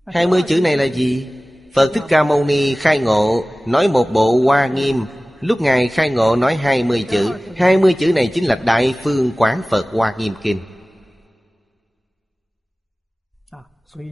Hai mươi chữ này là gì? Phật Thích Ca Mâu Ni khai ngộ, Nói một bộ hoa nghiêm Lúc Ngài khai ngộ nói hai mươi chữ, hai mươi chữ này chính là Đại Phương Quán Phật Hoa Nghiêm Kinh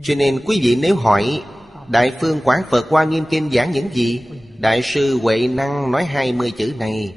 Cho nên quý vị nếu hỏi, Đại Phương Quán Phật Hoa Nghiêm Kinh giảng những gì? Đại sư Huệ Năng nói hai mươi chữ này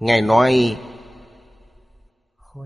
Ngài nói,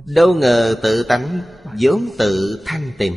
Đâu ngờ tự tánh vốn tự thanh tịnh,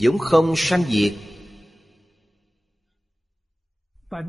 vốn không sanh diệt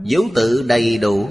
vốn tự đầy đủ,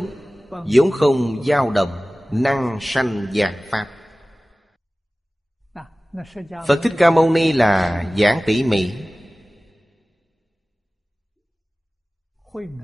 vốn không dao động, năng sanh dạng pháp. Phật thích ca mâu ni là giảng tỉ mỉ.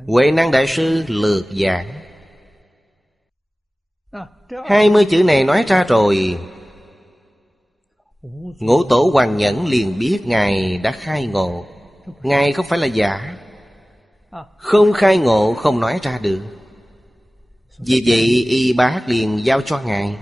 Huệ năng đại sư lược giảng. Hai mươi chữ này nói ra rồi, Ngũ tổ hoàng nhẫn liền biết Ngài đã khai ngộ. Ngài không phải là giả. Không khai ngộ, không nói ra được. Vì vậy, y bác liền giao cho Ngài.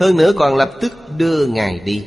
Hơn nữa còn lập tức đưa Ngài đi.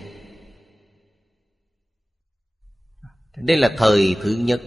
Đây là thời thứ nhất.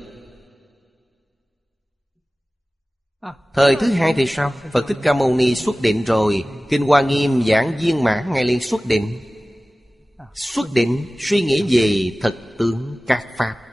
Thời thứ hai thì sao? Phật Thích Ca Mâu Ni xuất định rồi. Kinh Hoa Nghiêm giảng viên mãn Ngài liền xuất định. Xuất định suy nghĩ về thật tướng các Pháp.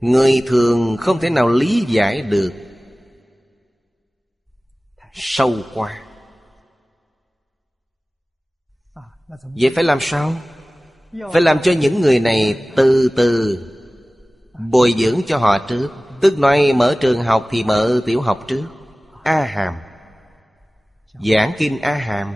Người thường không thể nào lý giải được. Sâu qua Vậy phải làm sao? Phải làm cho những người này từ từ Bồi dưỡng cho họ trước. Tức nói mở trường học thì mở tiểu học trước. A Hàm Giảng kinh A Hàm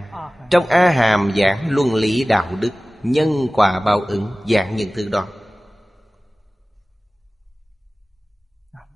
Trong A Hàm giảng luân lý đạo đức, Nhân quả báo ứng, Giảng những thứ đó.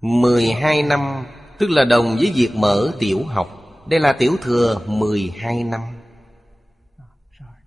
Mười hai năm, Tức là đồng với việc mở tiểu học. Đây là tiểu thừa mười hai năm.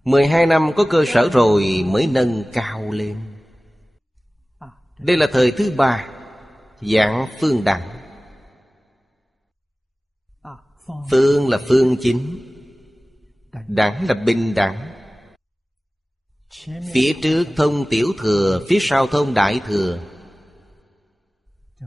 mười hai năm có cơ sở rồi mới nâng cao lên. Đây là thời thứ ba Dạng phương đẳng. Phương là phương chính, Đẳng là bình đẳng. Phía trước thông tiểu thừa, Phía sau thông đại thừa.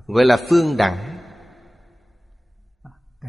Gọi là phương đẳng.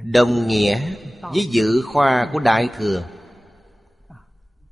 Đồng nghĩa với dự khoa của đại thừa.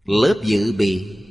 Lớp dự bị.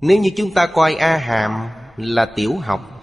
Nếu như chúng ta coi A Hàm là tiểu học,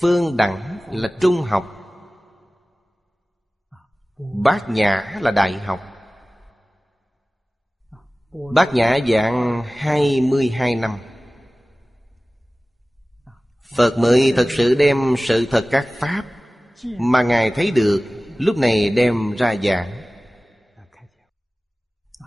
Phương Đẳng là trung học. Bát Nhã là đại học. Bát Nhã dạng 22 năm. Phật mới thật sự đem sự thật các Pháp Mà Ngài thấy được, Lúc này đem ra giảng.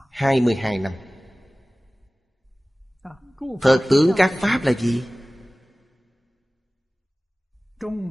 22 năm. Thật tướng các Pháp là gì?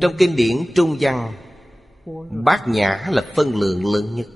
Trong kinh điển Trung Văn, Bát Nhã là phân lượng lớn nhất.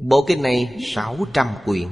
Bộ kinh này 600 quyển,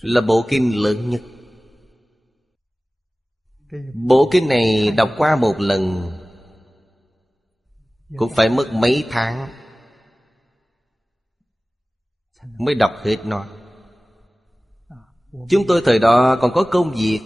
Là bộ kinh lớn nhất. Bộ kinh này đọc qua một lần, Cũng phải mất mấy tháng Mới đọc hết nó. Chúng tôi thời đó còn có công việc,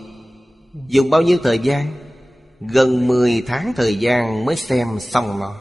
Dùng bao nhiêu thời gian? Gần 10 tháng thời gian mới xem xong nó.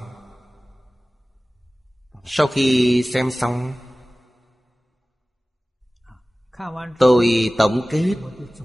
Sau khi xem xong, Tôi tổng kết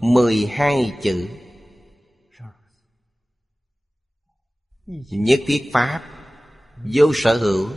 12 chữ. Nhất thiết Pháp, Vô sở hữu,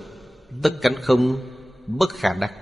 Tất cánh không, Bất khả đắc.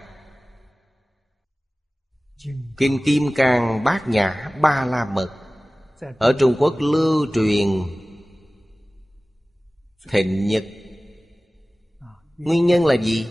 Kinh Kim Cang Bát Nhã Ba La Mật, Ở Trung Quốc lưu truyền Thịnh nhật Nguyên nhân là gì?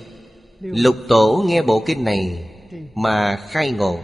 Lục tổ nghe bộ kinh này Mà khai ngộ.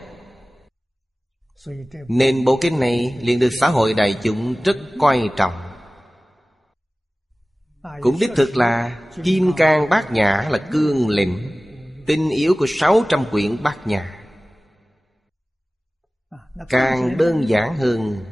Nên bộ kinh này liền được xã hội đại chúng rất coi trọng. Cũng đích thực là Kim Cang Bát Nhã là cương lĩnh, Tinh yếu của 600 quyển Bát Nhã. Càng đơn giản hơn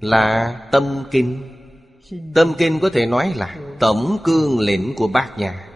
là tâm kinh. Tâm kinh có thể nói là tổng cương lĩnh của bát nhã.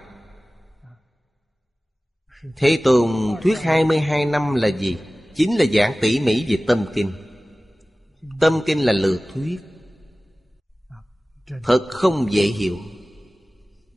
Thế Tùng thuyết 22 năm là gì? Chính là giảng tỉ mỉ về tâm kinh. Tâm kinh là lược thuyết. Thật không dễ hiểu.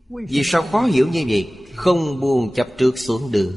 Vì sao khó hiểu như vậy? Không buông chấp trước xuống đường.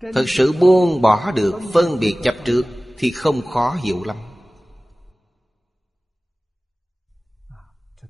Thật sự buông bỏ được phân biệt chấp trước Thì không khó hiểu lắm.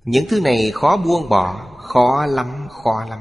Những thứ này khó buông bỏ Khó lắm, khó lắm.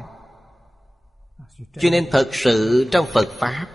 Cho nên thật sự trong Phật Pháp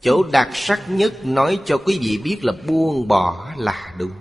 Chỗ đặc sắc nhất nói cho quý vị biết là buông bỏ là đúng.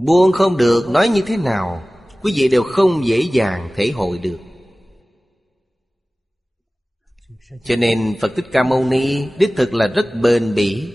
Buông không được nói như thế nào? Quý vị đều không dễ dàng thể hội được. Cho nên Phật Thích Ca Mâu Ni Đích thực là rất bền bỉ.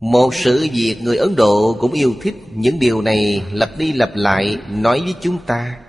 Một sự việc người Ấn Độ cũng yêu thích Những điều này lặp đi lặp lại Nói với chúng ta.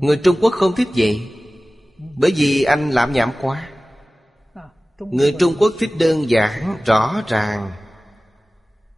Người Trung Quốc không thích vậy Bởi vì anh làm nhảm quá. Người Trung Quốc thích đơn giản, rõ ràng.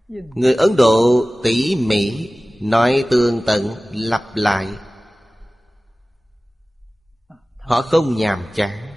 Người Ấn Độ tỉ mỉ Nói tương tận, lặp lại. Họ không nhàm chán.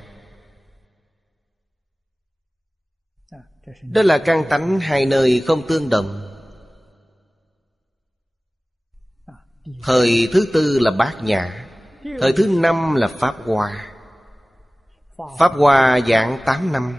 Đó là căn tánh hai nơi không tương đồng. Thời thứ tư là bát nhã Thời thứ năm là Pháp Hoa. Pháp Hoa dạng tám năm.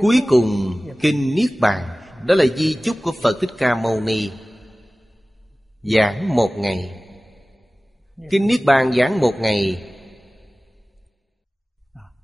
Cuối cùng Kinh Niết Bàn đó là di chúc của Phật Thích Ca Mâu Ni. Giảng một ngày. Kinh Niết Bàn giảng một ngày.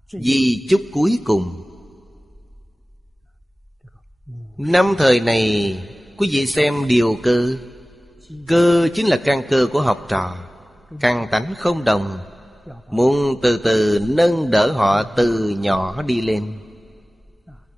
Di chúc cuối cùng. Năm thời này, Quý vị xem điều cơ. Cơ chính là căn cơ của học trò. Căn tánh không đồng. Muốn từ từ nâng đỡ họ từ nhỏ đi lên.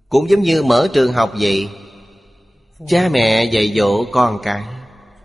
Cũng giống như mở trường học vậy Cha mẹ dạy dỗ con cái.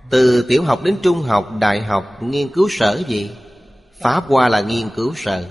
Từ tiểu học đến trung học, đại học, nghiên cứu sở gì? Pháp Hoa là nghiên cứu sở.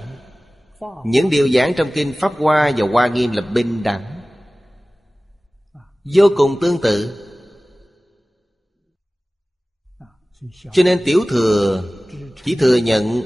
Những điều giảng trong kinh Pháp Hoa và Hoa Nghiêm là bình đẳng. Vô cùng tương tự. Cho nên tiểu thừa Chỉ thừa nhận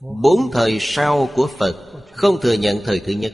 Bốn thời sau của Phật Không thừa nhận thời thứ nhất.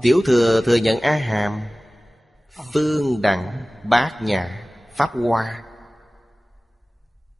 Tiểu thừa thừa nhận A Hàm Phương Đẳng Bát Nhã, Pháp Hoa.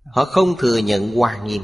Họ không thừa nhận Hoa Nghiêm.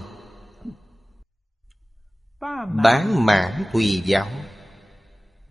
Bán mãn tùy giáo.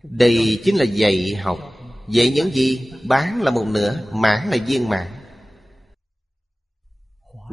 Đây chính là dạy học. Dạy những gì? Bán là một nửa, Mãn là viên mãn.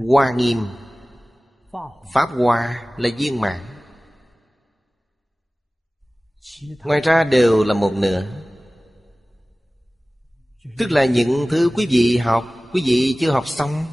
Hoa nghiêm. Pháp hoa là viên mãn. Ngoài ra đều là một nửa. Tức là những thứ quý vị học, Quý vị chưa học xong,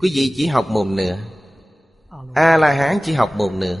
Quý vị chỉ học một nửa. A-la-hán chỉ học một nửa.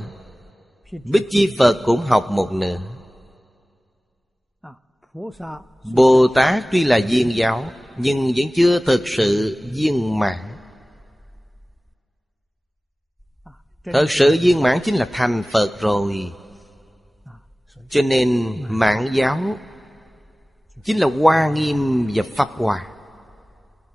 Bích Chi Phật cũng học một nửa. Bồ Tát tuy là viên giáo, Nhưng vẫn chưa thực sự viên mãn. Thật sự viên mãn chính là thành Phật rồi. Cho nên mạng giáo Chính là Hoa Nghiêm và Pháp hòa.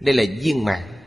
Đây là viên mạng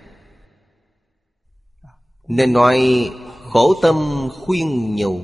Nên nói khổ tâm khuyên nhủ.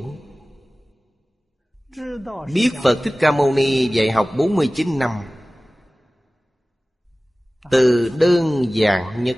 Biết Phật Thích Ca Mâu Ni dạy học 49 năm, Từ đơn giản nhất,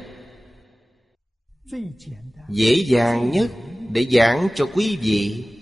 Dễ dàng nhất để giảng cho quý vị.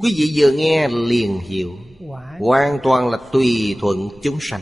Quý vị vừa nghe liền hiểu. Hoàn toàn là tùy thuận chúng sanh.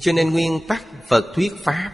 Cho nên nguyên tắc Phật thuyết Pháp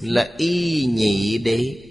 Là y nhị đế.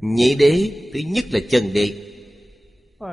Nhị đế, Thứ nhất là chân đế.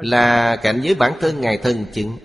Là cảnh giới bản thân Ngài thân chứng.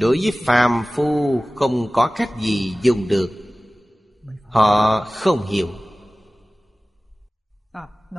Đối với phàm phu Không có cách gì dùng được. Họ không hiểu.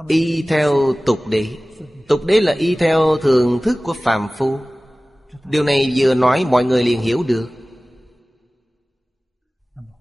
Y theo tục đế. Tục đế là y theo thường thức của phàm phu. Điều này vừa nói mọi người liền hiểu được.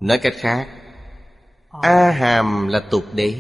Nói cách khác A hàm là tục đế.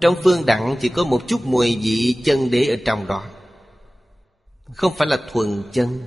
Trong phương đẳng chỉ có một chút mùi vị chân đế ở trong đó. Không phải là thuần chân.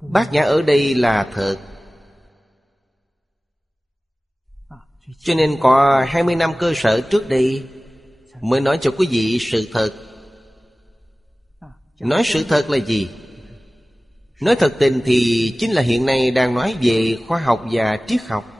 Bát nhã ở đây là thật. Cho nên có 20 năm cơ sở trước đây Mới nói cho quý vị sự thật. Nói sự thật là gì? Nói thật tình thì chính là hiện nay đang nói về khoa học và triết học.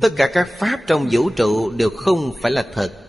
Tất cả các pháp trong vũ trụ đều không phải là thật,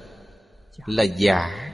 Là giả,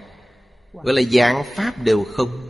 Gọi là dạng pháp đều không.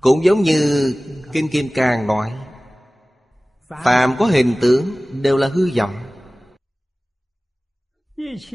Cũng giống như Kinh Kim Cang nói Phàm có hình tướng đều là hư vọng.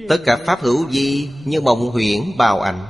Tất cả pháp hữu vi như mộng huyễn bào ảnh,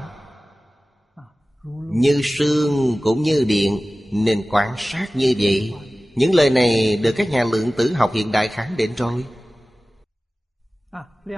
Như sương cũng như điện, Nên quan sát như vậy. Những lời này được các nhà lượng tử học hiện đại khẳng định rồi.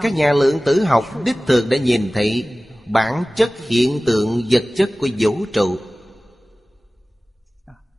Các nhà lượng tử học đích thực đã nhìn thấy Bản chất hiện tượng vật chất của vũ trụ.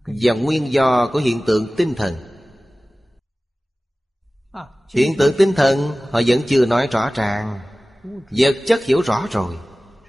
Và nguyên do của hiện tượng tinh thần. Hiện tượng tinh thần họ vẫn chưa nói rõ ràng. Vật chất hiểu rõ rồi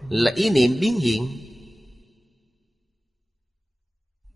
Là ý niệm biến hiện.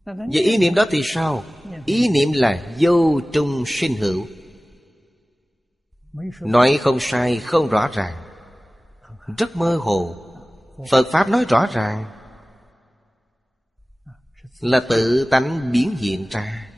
Về ý niệm đó thì sao? Ý niệm là vô trung sinh hữu. Nói không sai không rõ ràng. Rất mơ hồ. Phật Pháp nói rõ ràng. Là tự tánh biến hiện ra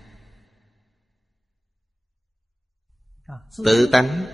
Tự tánh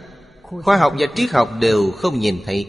Khoa học và triết học đều không nhìn thấy.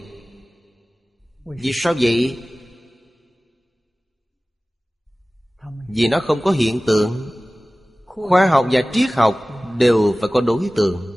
Vì sao vậy? Vì nó không có hiện tượng. Khoa học và triết học đều phải có đối tượng.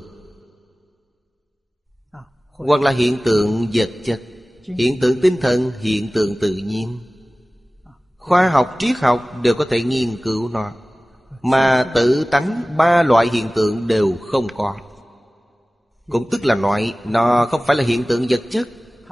Hoặc là hiện tượng vật chất Hiện tượng tinh thần, hiện tượng tự nhiên. Khoa học, triết học đều có thể nghiên cứu nó. Mà tự tánh ba loại hiện tượng đều không có cũng tức là nói, Nó không phải là hiện tượng vật chất.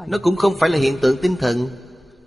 Nó cũng không phải là hiện tượng tinh thần.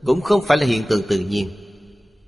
Cũng không phải là hiện tượng tự nhiên.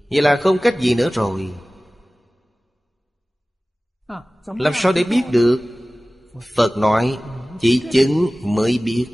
Vậy là không cách gì nữa rồi. Làm sao để biết được? Phật nói, Chỉ chứng mới biết.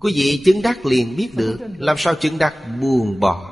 Quý vị chứng đắc liền biết được. Làm sao chứng đắc? Buông bỏ.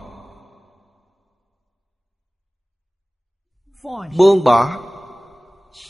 Buông bỏ.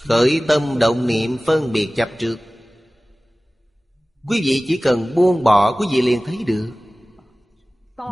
Khởi tâm động niệm phân biệt chấp trước. Quý vị chỉ cần buông bỏ, Quý vị liền thấy được.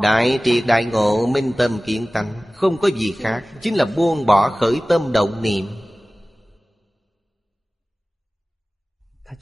Đại triệt đại ngộ minh tâm kiện tánh, Không có gì khác, Chính là buông bỏ khởi tâm động niệm.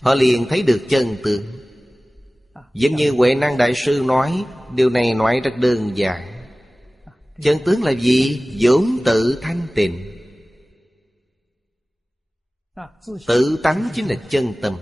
Họ liền thấy được chân tướng. Giống như Huệ Năng Đại Sư nói, Điều này nói rất đơn giản. Chân tướng là gì? vốn tự thanh tịnh. Tự tánh chính là chân tâm.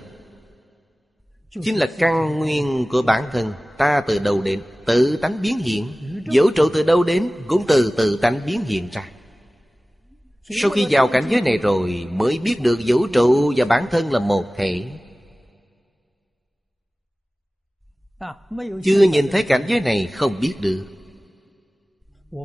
Chính là căn nguyên của bản thân, Ta từ đầu đến? Tự tánh biến hiện. Vũ trụ từ đâu đến? Cũng từ tự tánh biến hiện ra. Sau khi vào cảnh giới này rồi, Mới biết được vũ trụ và bản thân là một thể. Chưa nhìn thấy cảnh giới này, không biết được.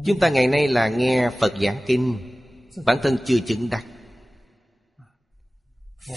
Chúng ta ngày nay là nghe Phật giảng kinh. Bản thân chưa chứng đắc.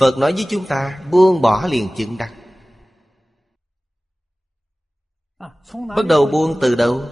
Phật nói với chúng ta, Buông bỏ liền chứng đắc Bắt đầu buông từ đâu?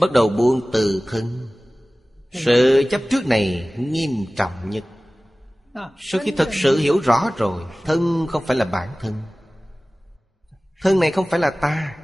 Bắt đầu buông từ thân. Sự chấp trước này nghiêm trọng nhất. Sau khi thật sự hiểu rõ rồi, Thân không phải là bản thân. Thân này không phải là ta.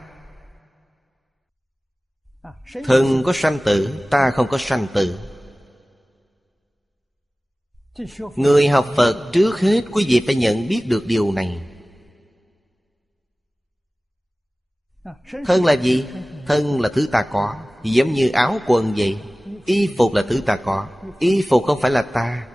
Thân có sanh tử, Ta không có sanh tử. Người học Phật trước hết, quý vị phải nhận biết được điều này. Thân là gì? Thân là thứ ta có. Giống như áo quần vậy. Y phục là thứ ta có. Y phục không phải là ta.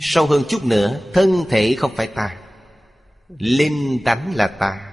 Sâu hơn chút nữa, Thân thể không phải ta. Linh tánh là ta.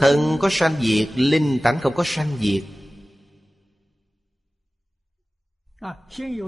Thân có sanh diệt, Linh tánh không có sanh diệt.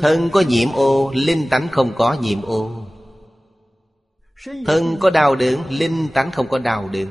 Thân có nhiễm ô, Linh tánh không có nhiễm ô. Thân có đau đớn, Linh tánh không có đau đớn.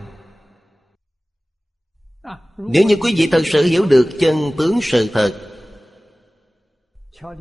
Nếu như quý vị thật sự hiểu được chân tướng sự thật,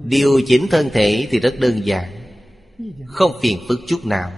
Điều chỉnh thân thể thì rất đơn giản, Không phiền phức chút nào.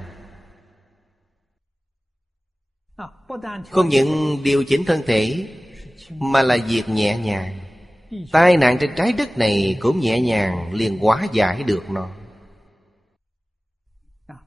Không những điều chỉnh thân thể, Mà là việc nhẹ nhàng. Tai nạn trên trái đất này cũng nhẹ nhàng, liền hóa giải được nó.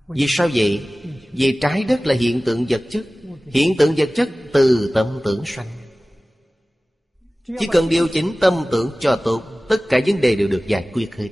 Vì sao vậy? Vì trái đất là hiện tượng vật chất. Hiện tượng vật chất từ tâm tưởng sanh. Chỉ cần điều chỉnh tâm tưởng cho tốt, Tất cả vấn đề đều được giải quyết hết.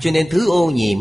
Cho nên thứ ô nhiễm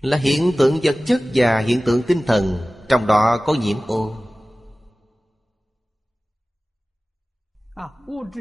Là hiện tượng vật chất và hiện tượng tinh thần, Trong đó có nhiễm ô.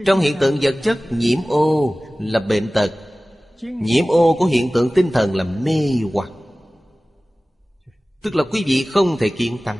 Trong hiện tượng vật chất, nhiễm ô là bệnh tật. Nhiễm ô của hiện tượng tinh thần là mê hoặc. Tức là quý vị không thể kiến tánh.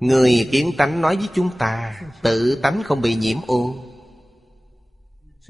Người kiến tánh nói với chúng ta, Tự tánh không bị nhiễm ô.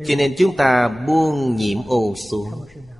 Cho nên chúng ta buông nhiễm ô xuống.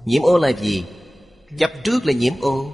Nhiễm ô là gì? Chấp trước là nhiễm ô.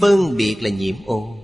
Phân biệt là nhiễm ô.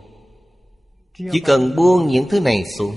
Chỉ cần buông những thứ này xuống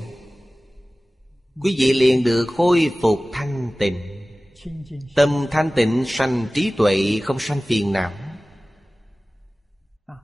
Quý vị liền được khôi phục thanh tịnh. Tâm thanh tịnh sanh trí tuệ không sanh phiền não.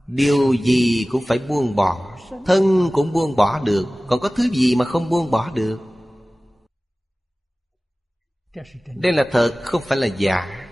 Điều gì cũng phải buông bỏ Thân cũng buông bỏ được Còn có thứ gì mà không buông bỏ được? Đây là thật không phải là giả.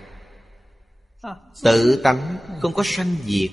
Tự tánh không có sanh diệt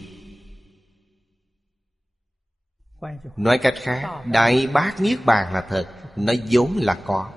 Nói cách khác, Đại bác Niết Bàn là thật Nó vốn là có.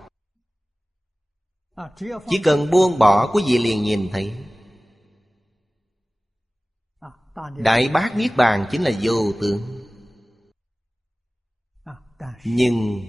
Chỉ cần buông bỏ Quý vị liền nhìn thấy. Đại bác Niết Bàn chính là vô tướng. Nhưng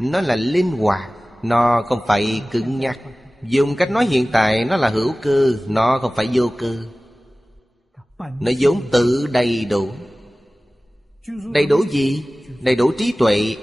Nó là linh hoạt, Nó không phải cứng nhắc. Dùng cách nói hiện tại, Nó là hữu cơ, Nó không phải vô cơ. Nó vốn tự đầy đủ. Đầy đủ gì? Đầy đủ trí tuệ.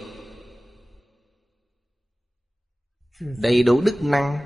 Đầy đủ đức năng.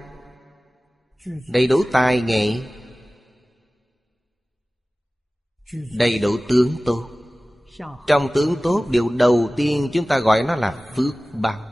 Đầy đủ tài nghệ. Đầy đủ tướng tốt. Trong tướng tốt, Điều đầu tiên chúng ta gọi nó là phước báo.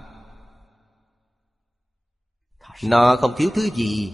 Nó không thiếu thứ gì.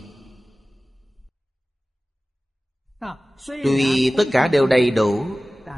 Tuy tất cả đều đầy đủ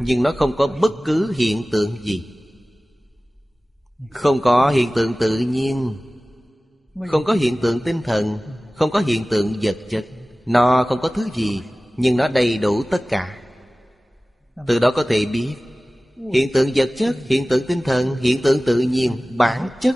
Nhưng nó không có bất cứ hiện tượng gì. Không có hiện tượng tự nhiên Không có hiện tượng tinh thần không có hiện tượng vật chất. Nó không có thứ gì Nhưng nó đầy đủ tất cả. Từ đó có thể biết Hiện tượng vật chất, hiện tượng tinh thần Hiện tượng tự nhiên, bản chất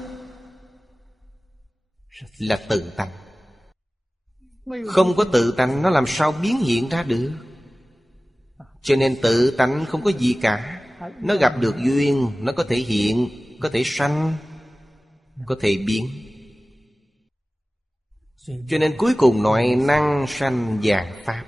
Là tự tăng không có tự tánh Nó làm sao biến hiện ra được. Cho nên tự tánh không có gì cả. Nó gặp được duyên, Nó có thể hiện, Có thể sanh, Có thể biến. Cho nên cuối cùng nói, năng sanh dạng Pháp.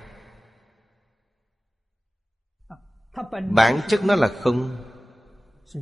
Bản chất nó là không.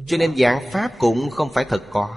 Cho nên dạng Pháp cũng không phải thật có.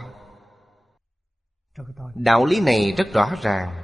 Đạo lý này rất rõ ràng.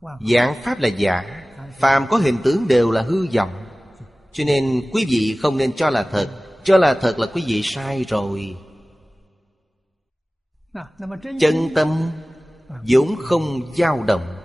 Dạng Pháp là giả Phàm có hình tướng đều là hư vọng. Cho nên quý vị không nên cho là thật. Cho là thật là quý vị sai rồi. Chân tâm vốn không dao động.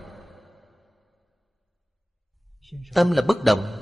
Tâm là bất động.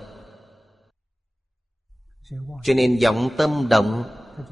Cho nên vọng tâm động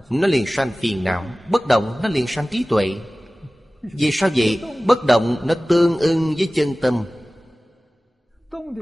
nó liền sanh phiền não. Bất động nó liền sanh trí tuệ vì sao vậy? Bất động nó tương ưng với chân tâm.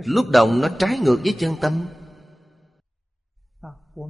Lúc động nó trái ngược với chân tâm.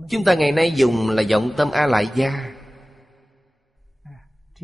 Chúng ta ngày nay dùng là vọng tâm a lại gia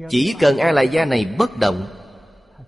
chỉ cần a lại gia này bất động,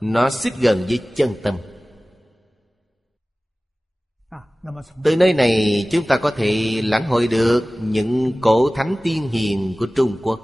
nó xích gần với chân tâm. Từ nơi này chúng ta có thể lãnh hội được Những cổ thánh tiên hiền của Trung Quốc.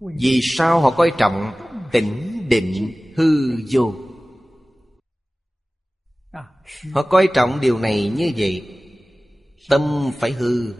Vì sao họ coi trọng tĩnh định hư vô. Họ coi trọng điều này như vậy, Tâm phải hư,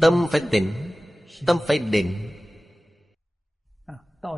Tâm phải tịnh Tâm phải định.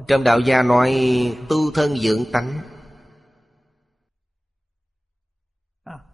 Trong đạo gia nói, Tu thân dưỡng tánh.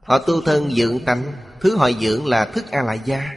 Họ tu thân dưỡng tánh, Thứ họ dưỡng là thức a la gia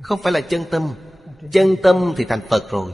Không phải là chân tâm. Chân tâm thì thành Phật rồi.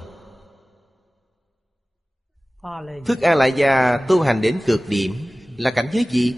Thức a lại gia tu hành đến cực điểm Là cảnh giới gì?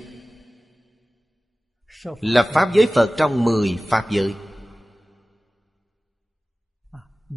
Là Pháp giới Phật trong mười Pháp giới.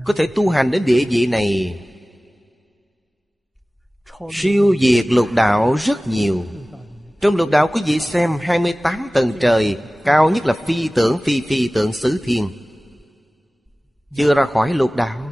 Có thể tu hành đến địa vị này Siêu diệt lục đạo rất nhiều. Trong lục đạo quý vị xem 28 tầng trời Cao nhất là phi tưởng phi phi tượng xứ thiên. Chưa ra khỏi lục đạo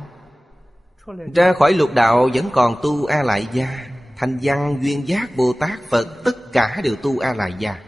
Ra khỏi lục đạo vẫn còn tu A Lại Gia Thành văn duyên giác Bồ Tát Phật Tất cả đều tu A Lại Gia.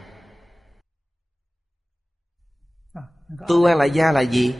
Tu A Lại Gia là gì?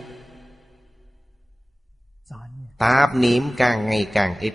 Tạp niệm càng ngày càng ít.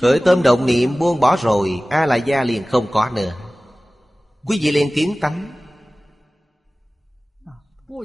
Khởi tâm động niệm buông bỏ rồi A Lại Gia liền không có nữa. Quý vị liền kiến tánh.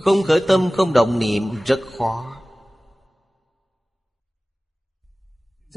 Không khởi tâm không động niệm rất khó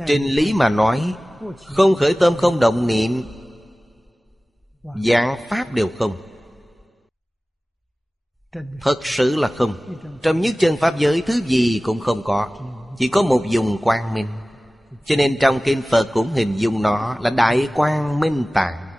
Trên lý mà nói, Không khởi tâm, không động niệm Dạng pháp đều không. Thật sự là không. Trong nhất chân Pháp giới, thứ gì cũng không có. Chỉ có một dùng quang minh. Cho nên trong kinh Phật cũng hình dung nó là Đại quang minh tạng.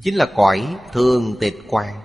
Chính là cõi thường tịch quang.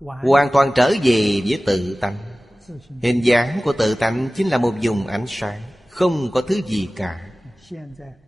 Hoàn toàn trở về với tự tánh. Hình dáng của tự tánh chính là một vùng ánh sáng, Không có thứ gì cả.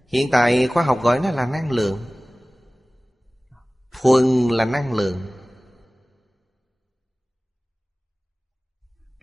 Hiện tại khoa học gọi nó là năng lượng. Thuần là năng lượng.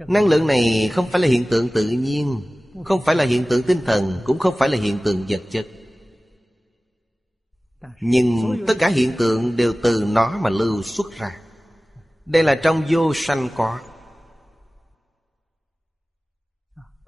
Năng lượng này không phải là hiện tượng tự nhiên, Không phải là hiện tượng tinh thần, Cũng không phải là hiện tượng vật chất. Nhưng tất cả hiện tượng đều từ nó mà lưu xuất ra. Đây là trong vô sanh có.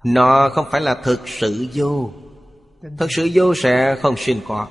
Nó không phải là thực sự vô. Thực sự vô sẽ không sinh có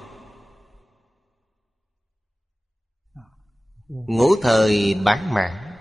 Ngũ thời bán mạng.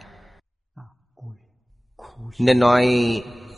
Nên nói,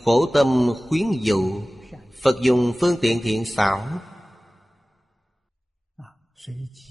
khổ tâm khuyến dụ, Phật dùng phương tiện thiện xảo,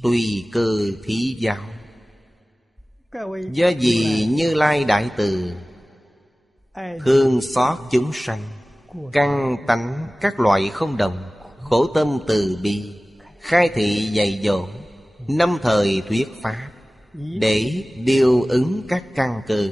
Tùy cơ thí giáo. Do gì Như Lai Đại Từ Thương xót chúng sanh? Căn tánh các loại không đồng Khổ tâm từ bi Khai thị dạy dỗ Năm thời thuyết pháp Để điều ứng các căn cơ.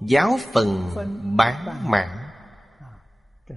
Giáo phần bán mạng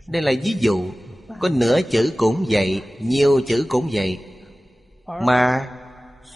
Đây là ví dụ. Có nửa chữ cũng vậy Nhiều chữ cũng vậy. Mà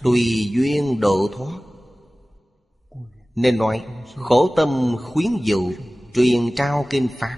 tùy duyên độ thoát. Nên nói Khổ tâm khuyến dụ Truyền trao kinh Pháp.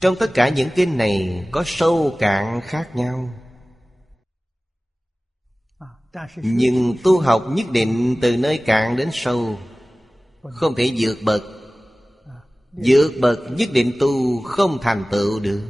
Trong tất cả những kinh này Có sâu cạn khác nhau. Nhưng tu học nhất định từ nơi cạn đến sâu, Không thể vượt bậc. Vượt bậc nhất định tu không thành tựu được.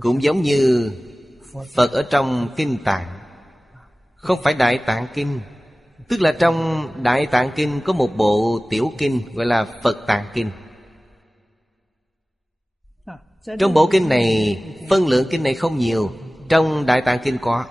Cũng giống như Phật ở trong Kinh Tạng, Không phải Đại Tạng Kinh Tức là trong Đại Tạng Kinh có một bộ tiểu kinh gọi là Phật Tạng Kinh. Trong bộ kinh này Phân lượng kinh này không nhiều Trong Đại Tạng Kinh có.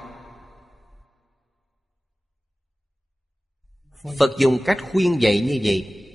Phật dùng cách khuyên dạy như vậy.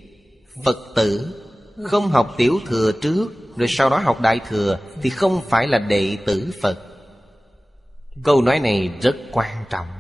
Phật tử Không học tiểu thừa trước Rồi sau đó học đại thừa Thì không phải là đệ tử Phật. Câu nói này rất quan trọng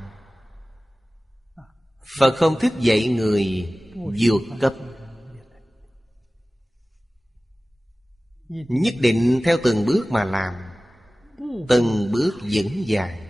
Phật không thích dạy người vượt cấp. Nhất định theo từng bước mà làm, Từng bước vững dài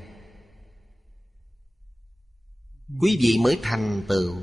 Quý vị mới thành tựu.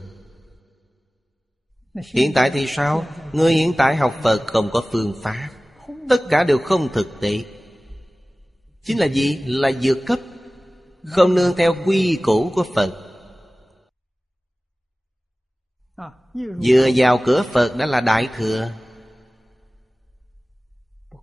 Hiện tại thì sao? Người hiện tại học Phật không có phương pháp. Tất cả đều không thực tế. Chính là gì? Là vượt cấp. Không nương theo quy củ của Phật. Vừa vào cửa Phật đã là Đại Thừa.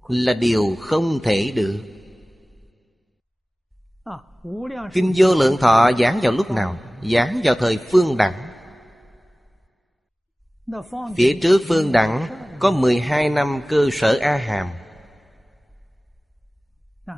Là điều không thể được. Kinh vô lượng thọ giảng vào lúc nào? Giảng vào thời phương đẳng. Phía trước phương đẳng Có 12 năm cơ sở A Hàm.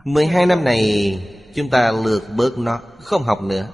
12 năm này Chúng ta lược bớt nó, Không học nữa.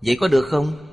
Vậy có được không?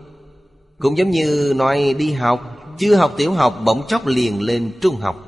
Cũng giống như nói đi học, Chưa học tiểu học, bỗng chốc liền lên trung học.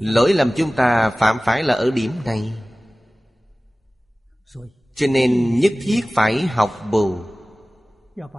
Lỗi lầm chúng ta phạm phải là ở điểm này. Cho nên nhất thiết phải học bù.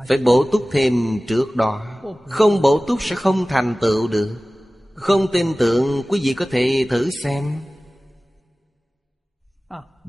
Phải bổ túc thêm trước đó. Không bổ túc sẽ không thành tựu được. Không tin tưởng quý vị có thể thử xem.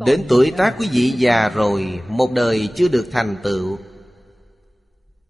Đến tuổi tác quý vị già rồi, Một đời chưa được thành tựu.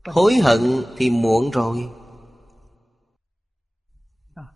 Hối hận thì muộn rồi.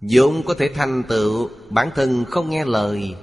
Dũng có thể thành tựu, Bản thân không nghe lời.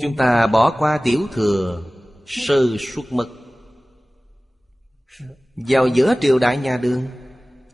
Chúng ta bỏ qua tiểu thừa sư xuất mật Vào giữa triều đại nhà đường,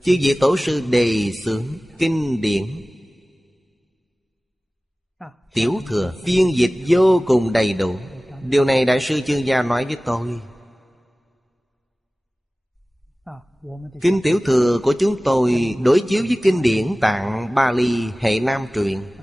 Chư vị tổ sư đề xướng Kinh điển. Tiểu thừa phiên dịch vô cùng đầy đủ. Điều này Đại sư Chương Gia nói với tôi. Kinh Tiểu Thừa của chúng tôi đối chiếu với kinh điển tạng Bali hệ Nam truyện.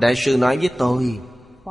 Đại sư nói với tôi,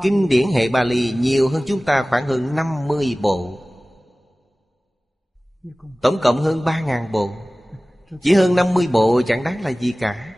Kinh điển hệ Bali nhiều hơn chúng ta khoảng hơn 50 bộ. Tổng cộng hơn 3.000 bộ. Chỉ hơn 50 bộ chẳng đáng là gì cả.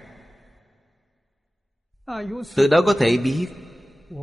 Từ đó có thể biết,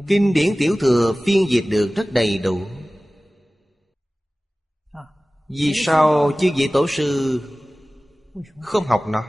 Kinh điển tiểu thừa phiên dịch được rất đầy đủ. Vì sao chư vị tổ sư Không học nó?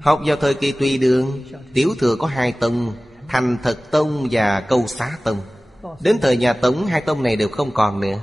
Học vào thời kỳ tùy đường, Tiểu thừa có hai tông, Thành thật tông và câu xá tông. Đến thời nhà Tống, hai tông này đều không còn nữa.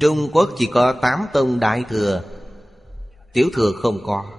Trung Quốc chỉ có tám tông đại thừa, Tiểu thừa không có.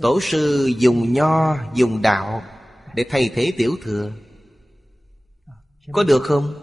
Tổ sư dùng nho, dùng đạo Để thay thế tiểu thừa. Có được không?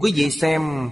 Quý vị xem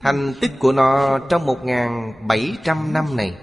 Thành tích của nó trong 1.700 năm này.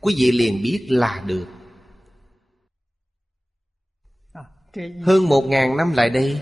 Quý vị liền biết là được. Hơn 1.000 năm lại đây.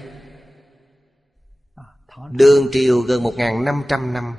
Đường triều gần 1.500 năm.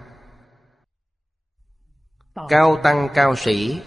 Cao tăng cao sĩ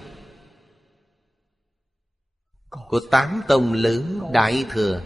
của tám tông lớn Đại Thừa.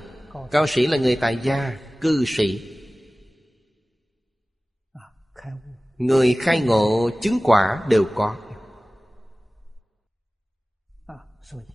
Cao sĩ là người tại gia Cư sĩ. Người khai ngộ chứng quả đều có.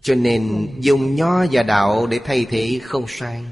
Cho nên dùng nho và đạo để thay thế không sai.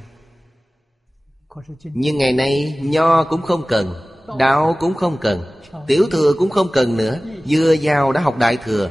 Nhưng ngày nay nho cũng không cần Đạo cũng không cần Tiểu thừa cũng không cần nữa. Vừa vào đã học đại thừa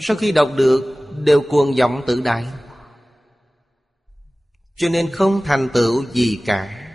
Sau khi đọc được, Đều cuồng vọng tự đại. Cho nên không thành tựu gì cả.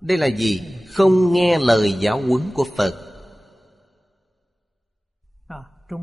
Đây là gì? Không nghe lời giáo huấn của Phật.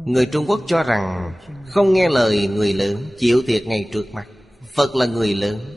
Người Trung Quốc cho rằng Không nghe lời người lớn Chịu thiệt ngay trước mặt. Phật là người lớn.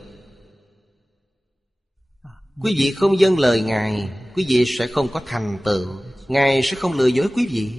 Quý vị không dâng lời Ngài, Quý vị sẽ không có thành tựu. Ngài sẽ không lừa dối quý vị.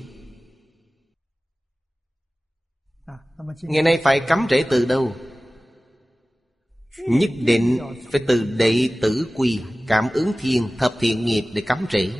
Ngày nay phải cấm trễ từ đâu? Nhất định phải từ đệ tử quy Cảm ứng thiên thập thiện nghiệp để cấm trễ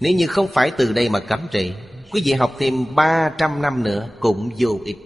Nếu như không phải từ đây mà cấm trễ Quý vị học thêm 300 năm nữa cũng vô ích.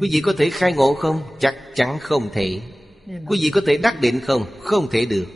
Quý vị có thể khai ngộ không? Chắc chắn không thể. Quý vị có thể đắc định không? Không thể được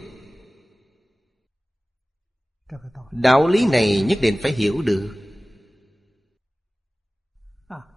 Đạo lý này nhất định phải hiểu được.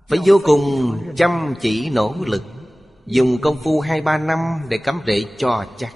Phải vô cùng chăm chỉ nỗ lực, Dùng công phu hai ba năm để cắm rễ cho chắc.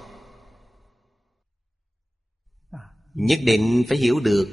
Nhất định phải hiểu được,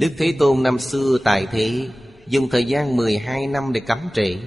Đức Thế Tôn năm xưa tại thế, Dùng thời gian 12 năm để cắm rễ.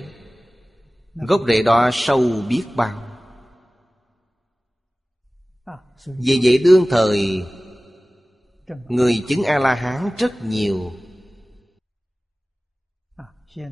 Gốc rễ đó sâu biết bao. Vì vậy đương thời Người chứng A-la-hán rất nhiều.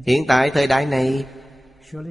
Hiện tại thời đại này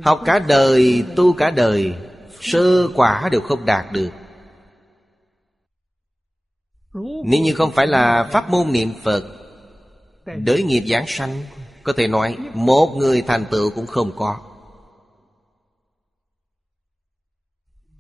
Học cả đời, tu cả đời Sơ quả đều không đạt được. Nếu như không phải là pháp môn niệm Phật Đới nghiệp giảng sanh Có thể nói một người thành tựu cũng không có.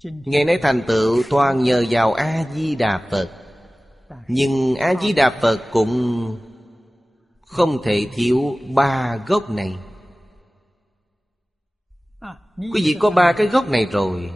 Ngày nay thành tựu toàn nhờ vào A-di-đà Phật. Nhưng A-di-đà Phật cũng không thể thiếu ba gốc này. Quý vị có ba cái gốc này rồi.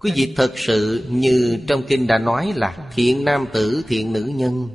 Quý vị thật sự như trong kinh đã nói là Thiện nam tử, thiện nữ nhân.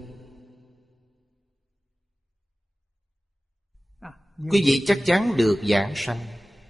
Quý vị chắc chắn được giảng sanh.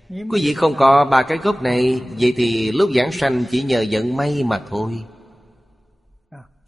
Quý vị không có ba cái gốc này Vậy thì lúc giảng sanh chỉ nhờ vận may mà thôi.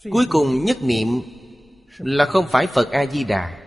Cuối cùng nhất niệm Là không phải Phật A-di-đà.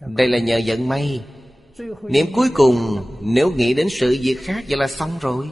Đây là nhờ vận may. Niệm cuối cùng, Nếu nghĩ đến sự việc khác Vậy là xong rồi.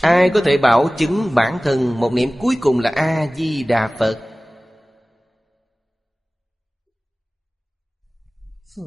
Ai có thể bảo chứng bản thân Một niệm cuối cùng là A-di-đà Phật?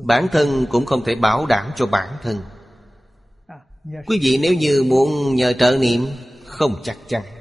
Bản thân cũng không thể bảo đảm cho bản thân. Quý vị nếu như muốn nhờ trợ niệm, Không chắc chắn.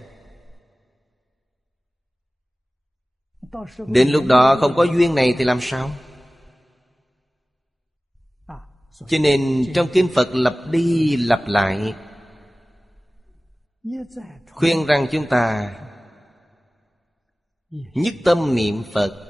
Đến lúc đó không có duyên này thì làm sao? Cho nên trong Kinh Phật lặp đi lặp lại, Khuyên rằng chúng ta Nhất tâm niệm Phật.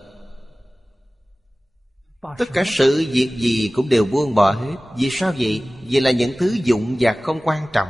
Tất cả sự việc gì cũng đều buông bỏ hết. Vì sao vậy? Vì là những thứ dụng và không quan trọng.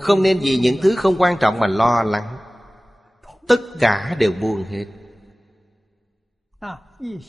Không nên vì những thứ không quan trọng mà lo lắng. Tất cả đều buông hết.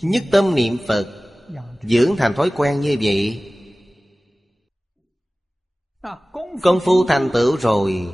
Nhất tâm niệm Phật Dưỡng thành thói quen như vậy. Công phu thành tựu rồi.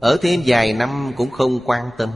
Ở thêm vài năm cũng không quan tâm.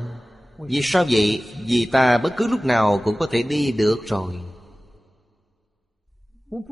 Vì sao vậy? Vì ta bất cứ lúc nào cũng có thể đi được rồi.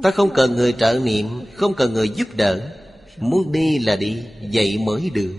Ta không cần người trợ niệm Không cần người giúp đỡ. Muốn đi là đi Vậy mới được.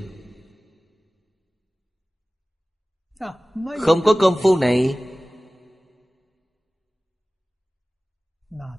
Không có công phu này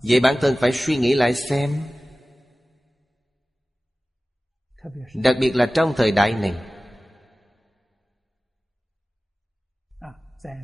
Vậy bản thân phải suy nghĩ lại xem. Đặc biệt là trong thời đại này,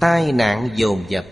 Tai nạn dồn dập.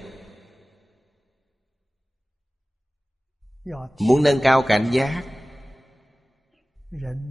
Muốn nâng cao cảnh giác,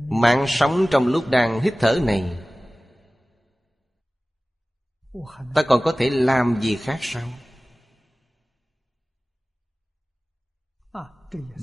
Mạng sống trong lúc đang hít thở này, Ta còn có thể làm gì khác sao?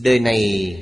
Đời này,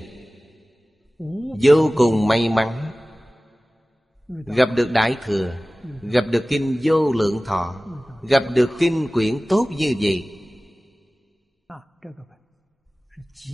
Vô cùng may mắn. Gặp được Đại Thừa, Gặp được Kinh Vô Lượng Thọ, Gặp được Kinh Quyển tốt như vậy.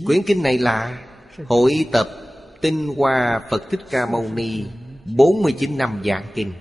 Quyển kinh này là Hội tập Tinh Hoa Phật Thích Ca Mâu Ni 49 năm giảng kinh.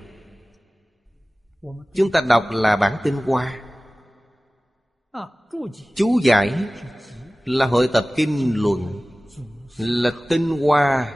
Chúng ta đọc là bản tinh hoa. Chú giải là hội tập kinh luận, Là tinh hoa.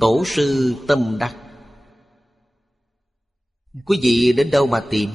Tổ sư tâm đắc. Quý vị đến đâu mà tìm?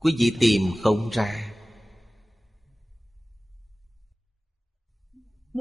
Quý vị tìm không ra.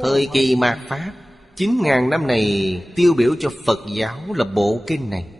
Thời kỳ mạt Pháp, Chín ngàn năm này tiêu biểu cho Phật giáo là bộ kinh này.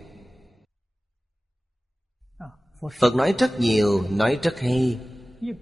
Phật nói rất nhiều, nói rất hay.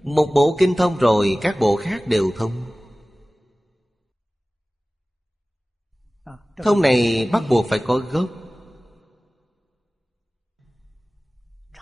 Một bộ kinh thông rồi các bộ khác đều thông. Thông này bắt buộc phải có gốc.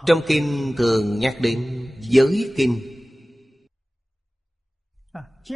Trong kinh thường nhắc đến giới kinh.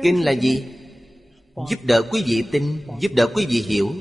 Kinh là gì? Giúp đỡ quý vị tin Giúp đỡ quý vị hiểu.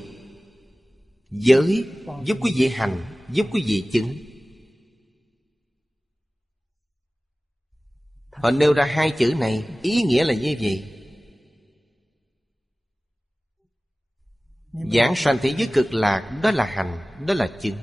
Giới giúp quý vị hành Giúp quý vị chứng. Họ nêu ra hai chữ này, Ý nghĩa là như vậy. Giảng sanh thế giới cực lạc, Đó là hành, Đó là chứng.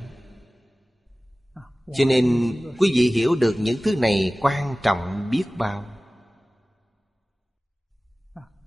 Cho nên, quý vị hiểu được những thứ này quan trọng biết bao.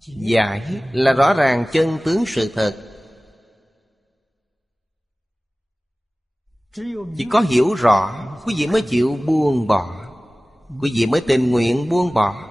Giải là rõ ràng chân tướng sự thật. Chỉ có hiểu rõ, Quý vị mới chịu buông bỏ. Quý vị mới tình nguyện buông bỏ.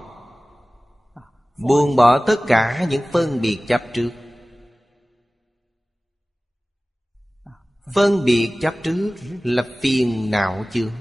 Buông bỏ tất cả những phân biệt chấp trước. Phân biệt chấp trước là phiền não chướng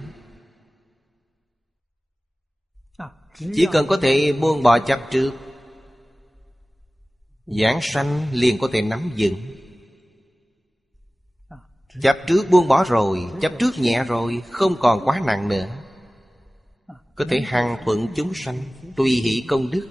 Chỉ cần có thể buông bỏ chấp trước, Giảng sanh liền có thể nắm vững. Chấp trước buông bỏ rồi, Chấp trước nhẹ rồi, Không còn quá nặng nữa. Có thể hằng thuận chúng sanh, Tùy hỷ công đức.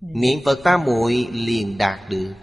Niệm Phật tam muội liền đạt được.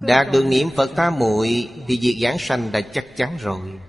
Đạt được niệm Phật tam muội Thì việc giảng sanh đã chắc chắn rồi.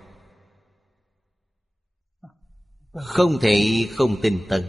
Không thể không tin tận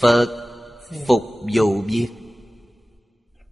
Phật phục vụ viết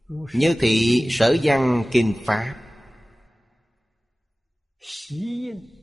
Như thị sở văn kinh Pháp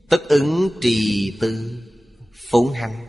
Tất ứng trì tư Phụng hành.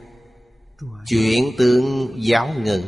Chuyện tương giáo ngữ.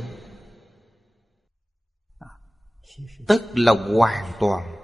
Tất là hoàn toàn.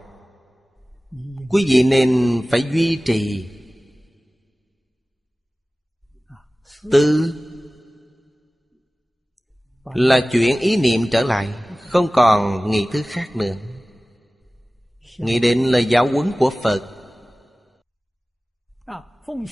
Quý vị nên phải duy trì. Tư Là chuyện ý niệm trở lại Không còn nghĩ thứ khác nữa. Nghĩ đến lời giáo huấn của Phật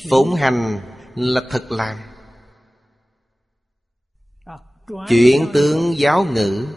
Phụng hành là thật làm. Chuyển tướng giáo ngữ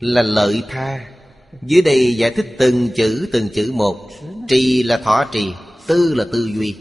Là lợi tha. Dưới đây giải thích từng chữ từng chữ một. Trì là thọ trì, Tư là tư duy.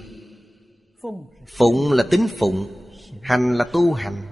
Phụng là tính phụng, Hành là tu hành.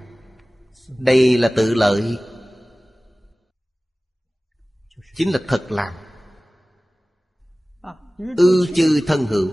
Đây là tự lợi. Chính là thật làm. Ư chư thân hữu.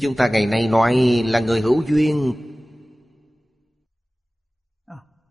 Chúng ta ngày nay nói là người hữu duyên.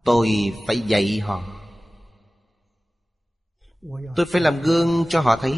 Tôi phải dạy họ. Tôi phải làm gương cho họ thấy.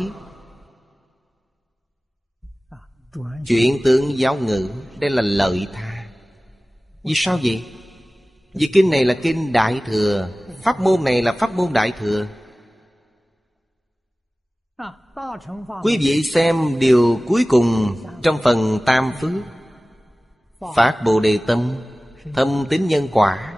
Chuyện tướng giáo ngữ, Đây là lợi tha. Vì sao vậy? Vì kinh này là kinh Đại Thừa, Pháp môn này là pháp môn Đại Thừa. Quý vị xem điều cuối cùng Trong phần Tam Phước. Phát Bồ Đề Tâm, Thâm tín nhân quả,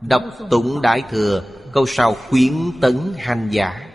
Đọc tụng Đại Thừa, Câu sau khuyến tấn hành giả.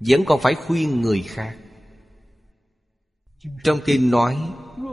Vẫn còn phải khuyên người khác. Trong kinh nói,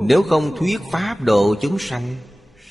Nếu không thuyết pháp độ chúng sanh,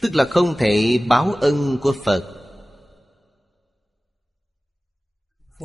Tức là không thể báo ân của Phật.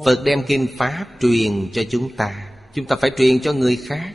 Phật đem kinh Pháp truyền cho chúng ta. Chúng ta phải truyền cho người khác.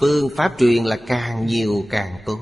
Phương pháp truyền là càng nhiều càng tốt.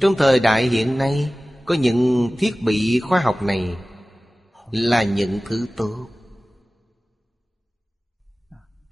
Trong thời đại hiện nay, Có những thiết bị khoa học này Là những thứ tốt.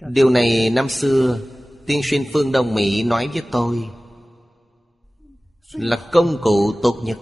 Điều này năm xưa, Tiên sinh Phương Đông Mỹ nói với tôi Là công cụ tốt nhất.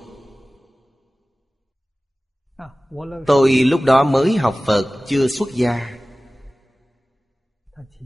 Tôi lúc đó mới học Phật, chưa xuất gia.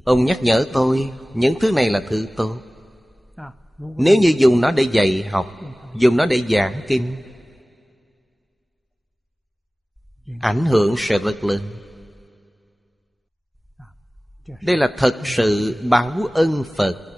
Ông nhắc nhở tôi, Những thứ này là thứ tốt. Nếu như dùng nó để dạy học, Dùng nó để giảng kinh, Ảnh hưởng sẽ rất lớn Đây là thật sự báo ân Phật.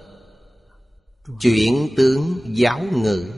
Chuyển tướng giáo ngữ.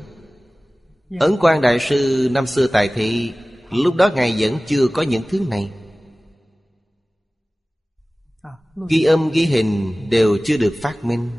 Ấn quan Đại Sư năm xưa tại thị Lúc đó Ngài vẫn chưa có những thứ này. Ghi âm, ghi hình đều chưa được phát minh.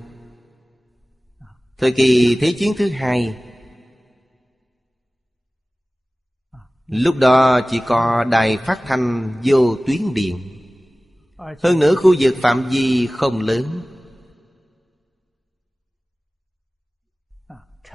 Thời kỳ Thế chiến thứ hai, Lúc đó chỉ có đài phát thanh vô tuyến điện. Hơn nữa khu vực phạm vi không lớn.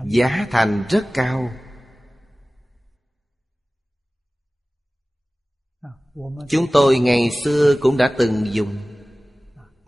Giá thành rất cao. Chúng tôi ngày xưa cũng đã từng dùng.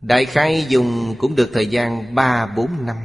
Đại khai dùng cũng được thời gian ba, bốn năm.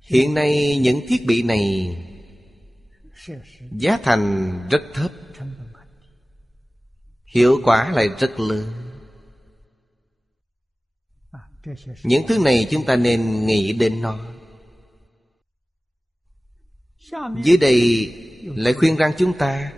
Hiện nay những thiết bị này Giá thành rất thấp. Hiệu quả lại rất lớn. Những thứ này chúng ta nên nghĩ đến nó. Dưới đây lại khuyên rằng chúng ta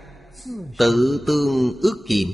Tự tương ước kiểm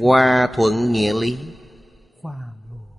Hòa thuận nghĩa lý.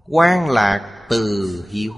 Quan lạc từ hiếu.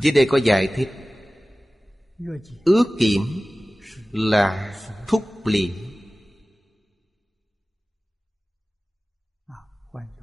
Dưới đây có giải thích. Ước kiểm là thúc liệm,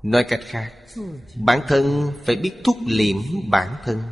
Nói cách khác Bản thân phải biết thúc liệm bản thân.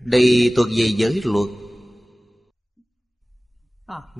Đây thuộc về giới luật.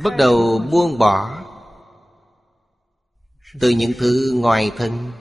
Bắt đầu buông bỏ Từ những thứ ngoài thân.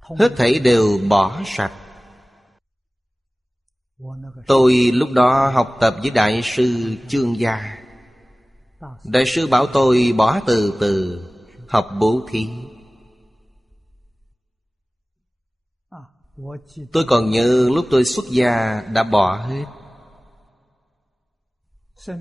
Hết thảy đều bỏ sạch. Tôi lúc đó học tập với Đại sư trương Gia. Đại sư bảo tôi bỏ từ từ, Học bố thí. Tôi còn nhớ lúc tôi xuất gia đã bỏ hết.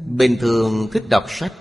Bình thường thích đọc sách.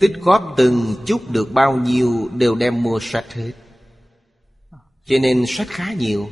Tích góp từng chút được bao nhiêu Đều đem mua sách hết. Cho nên sách khá nhiều.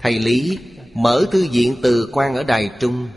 Thầy Lý mở thư viện từ quan ở Đài Trung.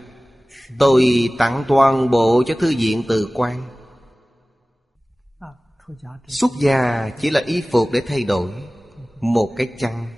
Tôi tặng toàn bộ cho thư viện từ quan. Xuất gia chỉ là y phục để thay đổi. Một cái chăn.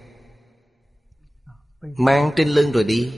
Mang trên lưng rồi đi.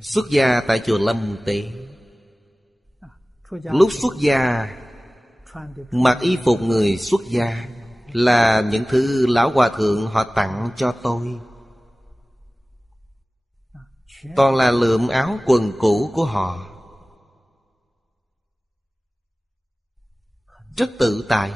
Xuất gia tại chùa Lâm Tế Lúc xuất gia, Mặc y phục người xuất gia Là những thứ Lão Hòa Thượng họ tặng cho tôi. Toàn là lượm áo quần cũ của họ. Rất tự tại.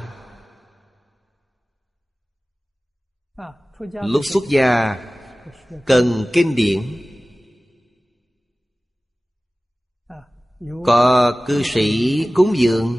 Lúc xuất gia, Cần kinh điển. Có cư sĩ cúng dường,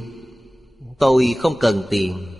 Tôi không cần tiền.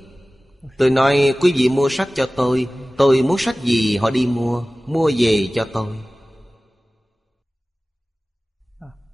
Tôi nói, quý vị mua sách cho tôi Tôi muốn sách gì họ đi mua Mua về cho tôi.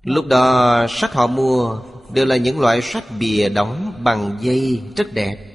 Lúc đó, sách họ mua Đều là những loại sách bìa đóng bằng dây rất đẹp.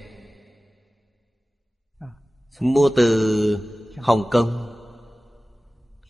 Mua từ Hồng Kông.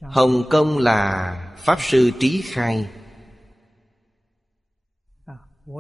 Hồng Kông là Pháp Sư Trí Khai.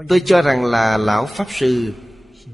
Tôi cho rằng là Lão Pháp Sư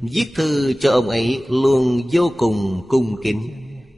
Viết thư cho ông ấy luôn vô cùng cung kính.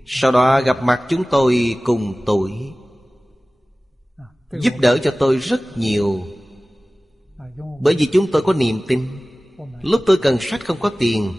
Sau đó gặp mặt chúng tôi cùng tuổi, Giúp đỡ cho tôi rất nhiều. Bởi vì chúng tôi có niềm tin. Lúc tôi cần sách không có tiền.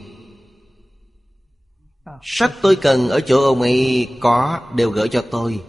Sách tôi cần ở chỗ ông ấy có đều gửi cho tôi.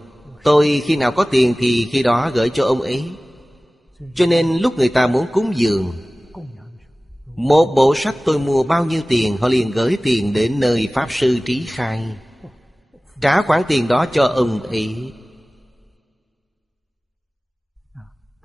Tôi khi nào có tiền thì khi đó gửi cho ông ấy. Cho nên lúc người ta muốn cúng dường, Một bộ sách tôi mua bao nhiêu tiền, Họ liền gửi tiền đến nơi Pháp Sư Trí Khai. Trả khoản tiền đó cho ông ấy.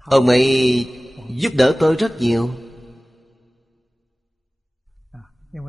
Ông ấy giúp đỡ tôi rất nhiều.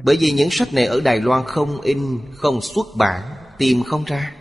Bởi vì những sách này ở Đài Loan không in, không xuất bản Tìm không ra.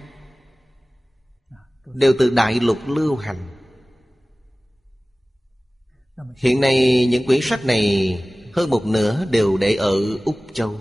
Đều từ đại lục lưu hành. Hiện nay những quyển sách này Hơn một nửa đều để ở Úc Châu.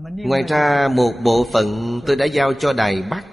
Ngoài ra một bộ phận tôi đã giao cho Đài Bắc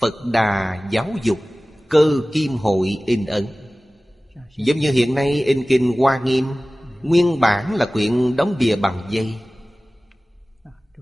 Phật Đà Giáo dục. Cơ Kim Hội in ấn. Giống như hiện nay in kinh Hoa Nghiêm, Nguyên bản là quyển đóng bìa bằng dây.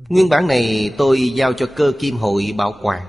Nguyên bản này tôi giao cho cơ kim hội bảo quản.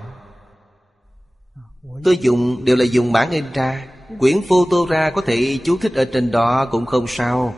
Tôi dùng, đều là dùng bản in ra. Quyển photo ra có thể chú thích ở trên đó cũng không sao.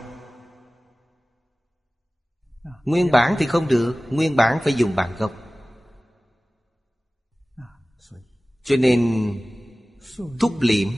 Nguyên bản thì không được, Nguyên bản phải dùng bản gốc. Cho nên Thúc liễm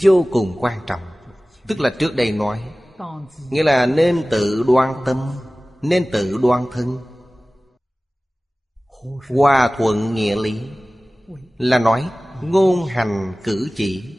vô cùng quan trọng. Tức là trước đây nói, Nghĩa là nên tự đoan tâm, Nên tự đoan thân. Hòa thuận nghĩa lý Là nói ngôn hành cử chỉ.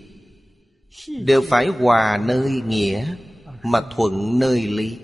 Đều phải hòa nơi nghĩa Mà thuận nơi lý.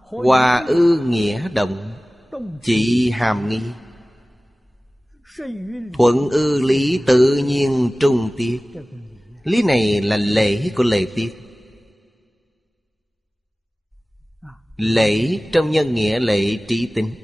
Hòa ư nghĩa động, Chỉ hàm nghi. Thuận ư lý tự nhiên trung tiết. Lý này là lễ của lễ tiết. Lễ trong nhân nghĩa lễ trí tính.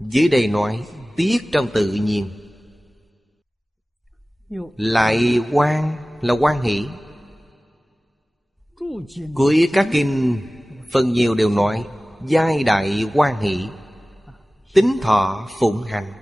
Dưới đây nói, Tiết trong tự nhiên. Lại quan là quan hỷ. Cuối các kinh, Phần nhiều đều nói, Giai đại quan hỷ. Tính thọ phụng hành.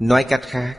Nói cách khác,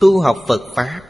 Tu học Phật Pháp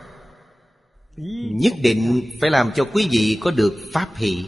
Nhất định phải làm cho quý vị có được Pháp hỷ.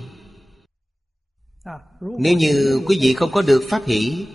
Nếu như quý vị không có được Pháp hỷ,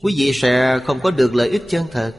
Quý vị sẽ không có được lợi ích chân thật.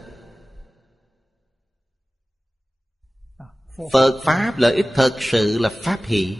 Phật Pháp lợi ích thật sự là Pháp hỷ.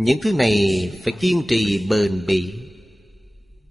Những thứ này phải kiên trì bền bỉ.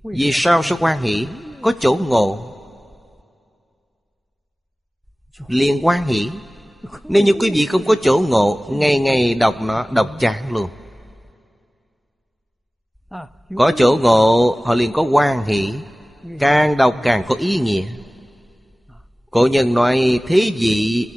Vì sao sẽ quan hỷ Có chỗ ngộ? Liền quan hỷ, Nếu như quý vị không có chỗ ngộ, Ngày ngày đọc nó, đọc chán luôn. Có chỗ ngộ, họ liền có quan hỷ. Càng đọc càng có ý nghĩa. Cổ nhân nói, thế vị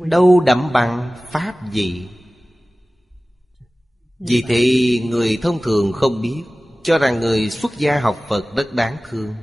Đâu đậm bằng pháp gì? Vì thế, người thông thường không biết, Cho rằng người xuất gia học Phật rất đáng thương.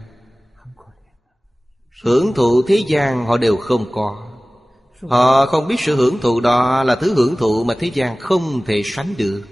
Hưởng thụ thế gian họ đều không có. Họ không biết sự hưởng thụ đó là thứ hưởng thụ mà thế gian không thể sánh được.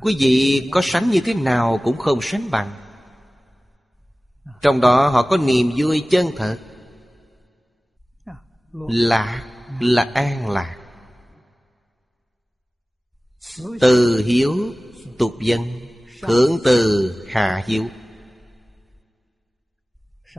Quý vị có sánh như thế nào cũng không sánh bằng. Trong đó họ có niềm vui chân thật. Lạc là an lạc. Từ hiếu tục dân Thượng từ hạ hiếu.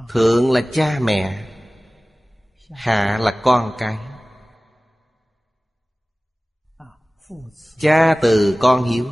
Thượng là cha mẹ, Hạ là con cái. Cha từ con hiếu.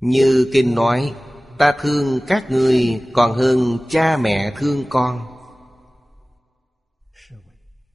Như kinh nói, Ta thương các ngươi còn hơn cha mẹ thương con.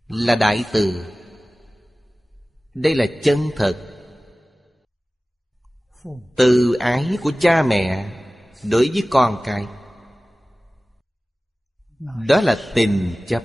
Là đại từ. Đây là chân thật. Từ ái của cha mẹ Đối với con cái. Đó là tình chấp.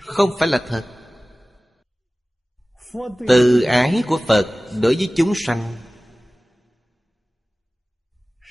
Không phải là thật. Từ ái của phật đối với chúng sanh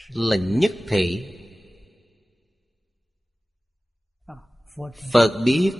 là nhất thể. Phật biết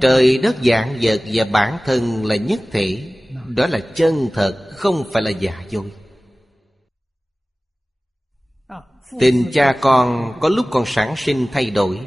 trời đất dạng vật và bản thân là nhất thể. Đó là chân thật, không phải là giả dối. Tình cha con có lúc còn sản sinh thay đổi.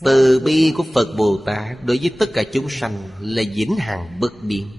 Từ bi của Phật Bồ Tát Đối với tất cả chúng sanh Là vĩnh hằng bất biến.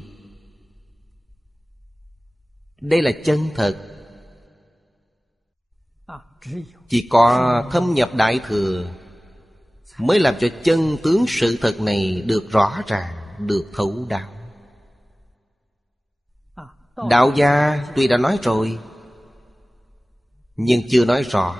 Đây là chân thật. Chỉ có thâm nhập Đại Thừa Mới làm cho chân tướng sự thật này Được rõ ràng, Được thấu đạo Đạo gia tuy đã nói rồi, nhưng chưa nói rõ.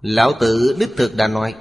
Lão tử đích thực đã nói,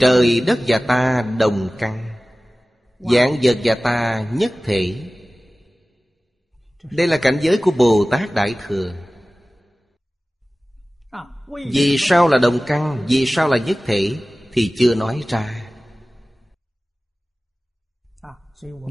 Trời đất và ta đồng căn Dạng vật và ta nhất thể. Đây là cảnh giới của Bồ Tát Đại Thừa. Vì sao là đồng căn Vì sao là nhất thể Thì chưa nói ra.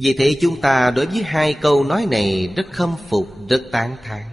Vì thế chúng ta đối với hai câu nói này Rất khâm phục, rất tán thán.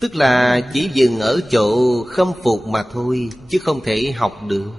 Tức là chỉ dừng ở chỗ khâm phục mà thôi Chứ không thể học được.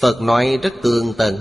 Phật nói rất tường tận.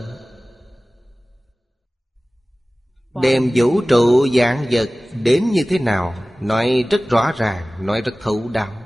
Đem vũ trụ dạng vật đến như thế nào Nói rất rõ ràng Nói rất thấu đáo.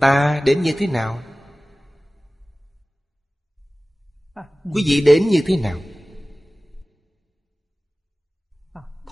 Ta đến như thế nào? Quý vị đến như thế nào?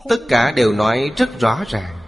Tất cả đều nói rất rõ ràng.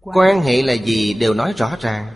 Quan hệ là gì đều nói rõ ràng.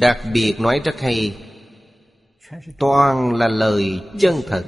Đặc biệt nói rất hay. Toàn là lời chân thật.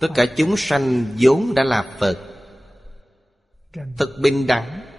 Tất cả chúng sanh vốn đã là Phật. Thật bình đẳng.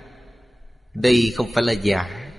Đây không phải là giả.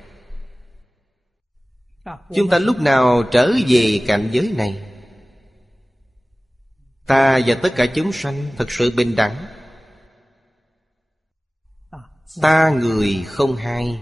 Chúng ta lúc nào trở về cảnh giới này? Ta và tất cả chúng sanh thật sự bình đẳng. Ta người không hai,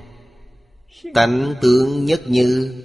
Tánh tượng nhất như.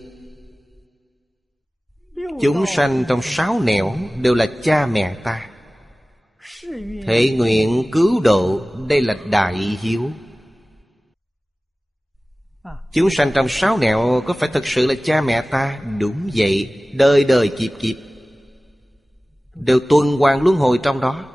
Chúng sanh trong sáu nẻo Đều là cha mẹ ta. Thể nguyện cứu độ, Đây là đại hiếu. Chúng sanh trong sáu nẻo Có phải thật sự là cha mẹ ta? Đúng vậy Đời đời kịp kịp Đều tuần hoàn luân hồi trong đó.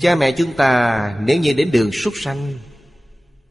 Cha mẹ chúng ta nếu như đến đường súc sanh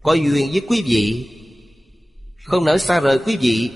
Có duyên với quý vị. Không nỡ xa rời quý vị.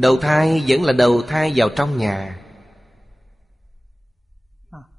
Đầu thai vẫn là đầu thai vào trong nhà.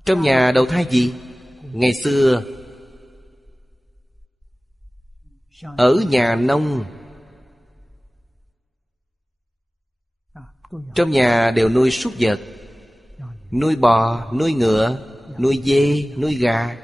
Trong nhà đầu thai gì? Ngày xưa ở nhà nông. Trong nhà đều nuôi súc vật. Nuôi bò, nuôi ngựa Nuôi dê, nuôi gà.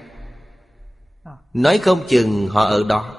Nói không chừng họ ở đó.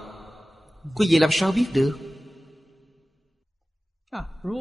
Quý vị làm sao biết được?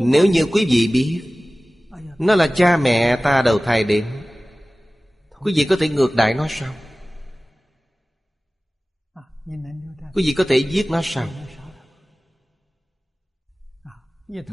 Nếu như quý vị biết Nó là cha mẹ ta đầu thai đến. Quý vị có thể ngược đại nó sao? Quý vị có thể giết nó sao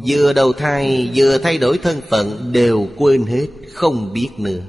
Vừa đầu thai vừa thay đổi thân phận Đều quên hết không biết nữa.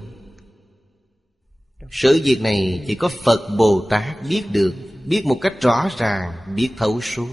Sự việc này chỉ có Phật Bồ Tát biết được Biết một cách rõ ràng Biết thấu suốt.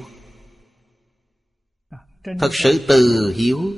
Thật sự từ hiếu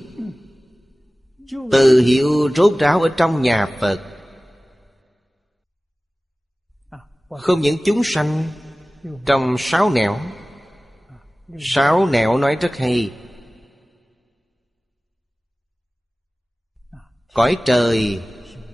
Từ hiếu rốt ráo ở trong nhà Phật. Không những chúng sanh trong sáu nẻo. Sáu nẻo nói rất hay. Cõi trời,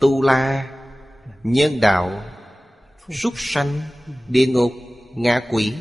Tu La, Nhân đạo, Súc sanh, Địa ngục, Ngạ quỷ,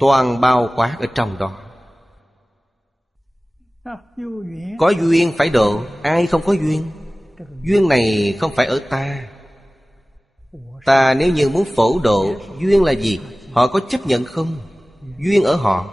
Toàn bao quát ở trong đó. Có duyên phải độ, Ai không có duyên? Duyên này không phải ở ta. Ta nếu như muốn phổ độ, Duyên là gì? Họ có chấp nhận không? Duyên ở họ.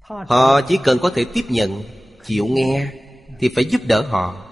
Họ chỉ cần có thể tiếp nhận, Chịu nghe, Thì phải giúp đỡ họ,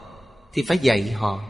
Thì phải dạy họ.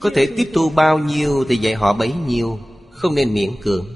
Có thể tiếp thu bao nhiêu Thì dạy họ bấy nhiêu, Không nên miễn cưỡng.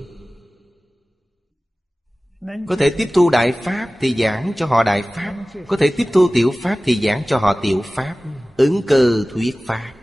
Có thể tiếp thu đại pháp Thì giảng cho họ đại pháp. Có thể tiếp thu tiểu pháp Thì giảng cho họ tiểu pháp. Ứng cơ thuyết pháp.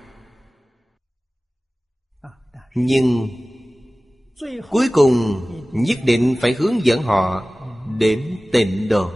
Nhưng Cuối cùng nhất định phải hướng dẫn họ Đến tịnh độ.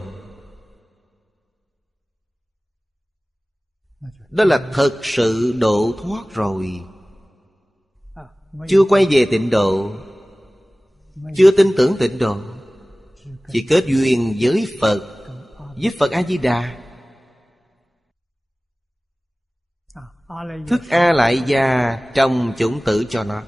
Đó là thật sự độ thoát rồi. Chưa quay về tịnh độ, Chưa tin tưởng tịnh độ. Chỉ kết duyên với Phật Với Phật A-di-đà. Thức A lại gia trong chủng tử cho nó.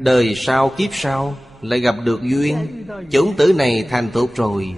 Đời sau kiếp sau Lại gặp được duyên, Chủng tử này thành tốt rồi,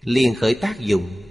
liền khởi tác dụng.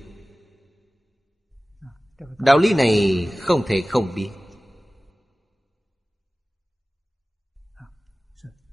Đạo lý này không thể không biết.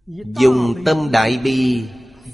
Dùng tâm đại bi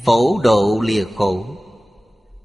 Phổ độ lìa khổ.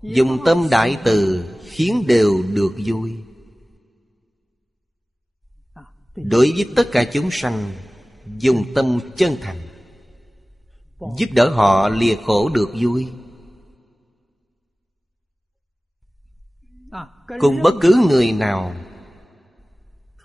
Dùng tâm đại từ Khiến đều được vui. Đối với tất cả chúng sanh Dùng tâm chân thành Giúp đỡ họ lìa khổ được vui. Cùng bất cứ người nào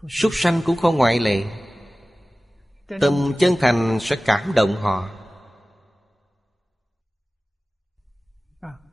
Súc sanh cũng không ngoại lệ Tâm chân thành sẽ cảm động họ.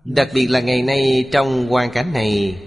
Đặc biệt là ngày nay trong hoàn cảnh này,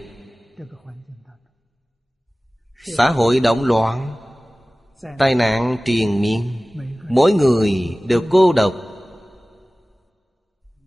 Xã hội động loạn, Tai nạn triền miên, Mỗi người đều cô độc,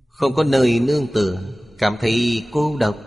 Không có nơi nương tựa, Cảm thấy cô độc.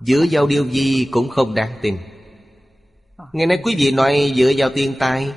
Giữa giao điều gì cũng không đáng tin. Ngày nay quý vị nói dựa vào tiền tài.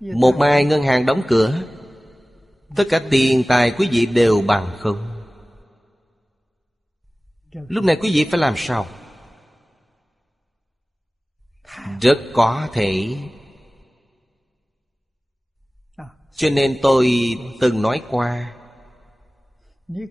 Một mai ngân hàng đóng cửa. Tất cả tiền tài quý vị đều bằng không. Lúc này quý vị phải làm sao? Rất có thể. Cho nên tôi từng nói qua,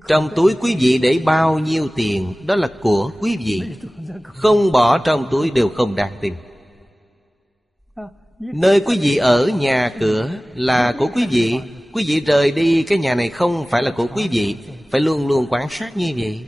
Trong túi quý vị để bao nhiêu tiền, Đó là của quý vị. Không bỏ trong túi đều không đáng tiền Nơi quý vị ở nhà cửa là của quý vị Quý vị rời đi cái nhà này không phải là của quý vị Phải luôn luôn quan sát như vậy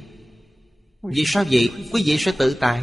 Vì sao vậy? Quý vị sẽ tự tại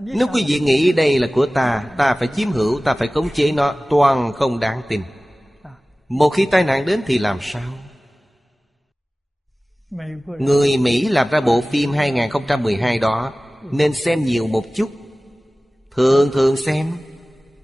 Nếu quý vị nghĩ đây là của ta Ta phải chiếm hữu, ta phải khống chế nó Toàn không đáng tin Một khi tai nạn đến thì làm sao? Người Mỹ làm ra bộ phim 2012 đó nên xem nhiều một chút. Thường thường xem.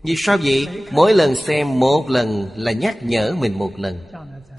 Vì sao vậy? Mỗi lần xem một lần là nhắc nhở mình một lần.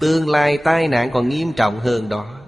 Tương lai tai nạn còn nghiêm trọng hơn đó.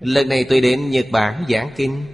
Lần này tôi đến Nhật Bản giảng kinh.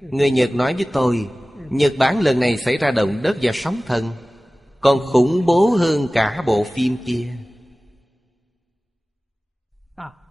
Người Nhật nói với tôi, Nhật Bản lần này xảy ra động đất và sóng thần, Còn khủng bố hơn cả bộ phim kia.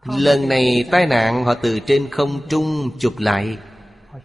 Lần này tai nạn họ từ trên không trung chụp lại.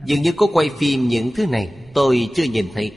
Dường như có quay phim những thứ này Tôi chưa nhìn thấy.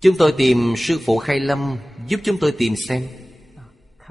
Chúng tôi tìm sư phụ Khai Lâm Giúp chúng tôi tìm xem.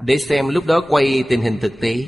Để xem lúc đó quay tình hình thực tế.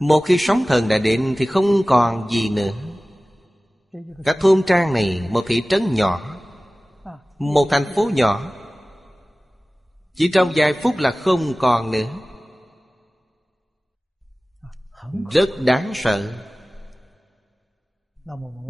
Một khi sóng thần đã đến Thì không còn gì nữa. Cả thôn trang này Một thị trấn nhỏ Một thành phố nhỏ chỉ trong vài phút là không còn nữa. Rất đáng sợ.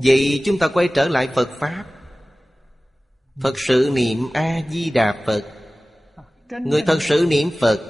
Vậy chúng ta quay trở lại Phật Pháp. Phật sự niệm A-di-đà Phật. Người thật sự niệm Phật,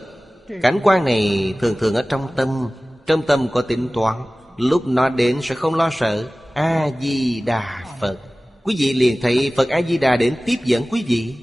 Cảnh quan này thường thường ở trong tâm Trong tâm có tính toán. Lúc nó đến sẽ không lo sợ. A-di-đà Phật. Quý vị liền thấy Phật A-di-đà đến tiếp dẫn quý vị.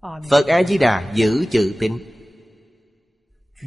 Phật A-di-đà giữ chữ tín.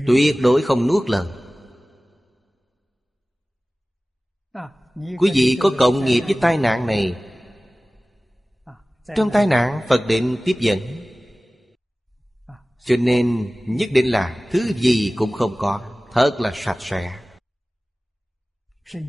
Tuyệt đối không nuốt lời. Quý vị có cộng nghiệp với tai nạn này. Trong tai nạn, Phật định tiếp dẫn. Cho nên, nhất định là thứ gì cũng không có, Thật là sạch sẽ.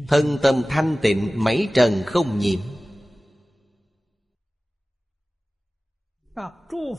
Thân tâm thanh tịnh, mấy trần không nhiễm.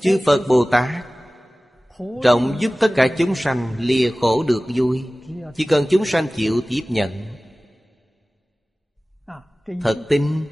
Chư Phật Bồ Tát Trọng giúp tất cả chúng sanh lìa khổ được vui. Chỉ cần chúng sanh chịu tiếp nhận. Thật tin.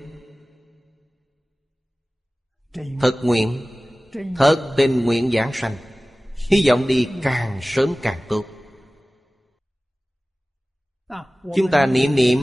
Thật nguyện. Thật tình nguyện giảng sanh. Hy vọng đi càng sớm càng tốt. Chúng ta niệm niệm,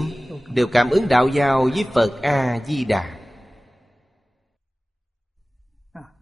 Đều cảm ứng đạo giao với Phật A-di-đà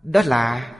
Đó là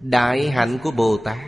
Đại hạnh của Bồ Tát.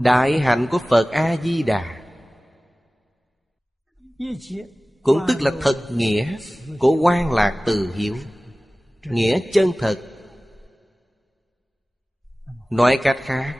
Đại hạnh của Phật A-di-đà. Cũng tức là thật nghĩa của quan lạc từ hiếu, nghĩa chân thật. Nói cách khác,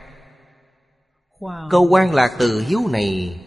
câu quan lạc từ hiếu này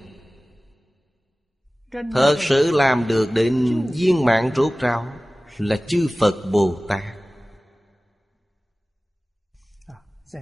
thật sự làm được định viên mạng rốt ráo là chư phật bồ tát.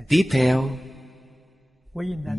Tiếp theo,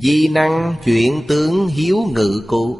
di năng chuyển tướng hiếu ngự cụ.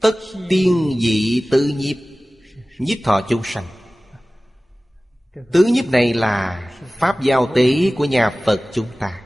Tất tiên dị tư nhiếp Nhiếp thọ chúng sanh. Tứ nhiếp này là Pháp giao tế của nhà Phật chúng ta.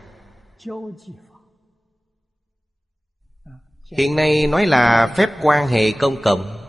Hiện nay nói là phép quan hệ công cộng.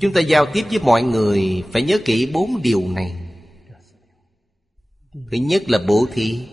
Chúng ta giao tiếp với mọi người, Phải nhớ kỹ bốn điều này. Thứ nhất là bố thí.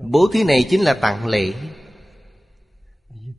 Bố thí này chính là tặng lễ.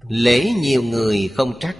Lễ nhiều người không trách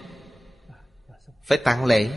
Phải tặng lễ.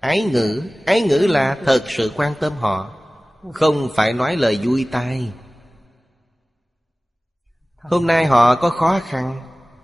Ái ngữ. Ái ngữ là thật sự quan tâm họ. Không phải nói lời vui tai. Hôm nay họ có khó khăn.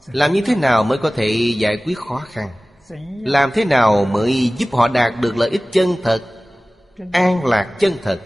Làm như thế nào mới có thể giải quyết khó khăn? làm thế nào mới giúp họ đạt được lợi ích chân thật, an lạc chân thật?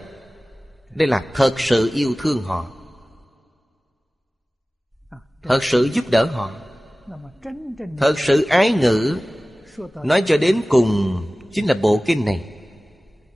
Đây là thật sự yêu thương họ, thật sự giúp đỡ họ, thật sự ái ngữ. Nói cho đến cùng, chính là bộ kinh này,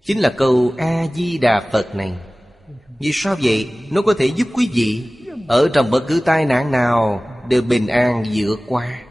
chính là câu a di đà phật này. Vì sao vậy? Nó có thể giúp quý vị ở trong bất cứ tai nạn nào đều bình an vượt qua.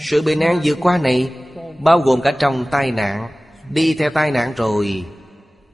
Sự bình an vượt qua này Bao gồm cả trong tai nạn. Đi theo tai nạn rồi,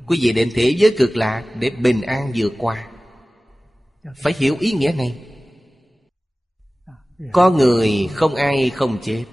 Quý vị đến thế giới cực lạc Để bình an vượt qua. Phải hiểu ý nghĩa này. Có người không ai không chết.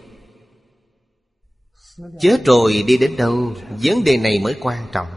Chết rồi đi đến đâu, Vấn đề này mới quan trọng.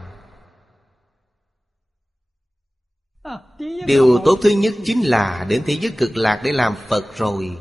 Điều tốt thứ nhất chính là Đến thế giới cực lạc để làm Phật rồi.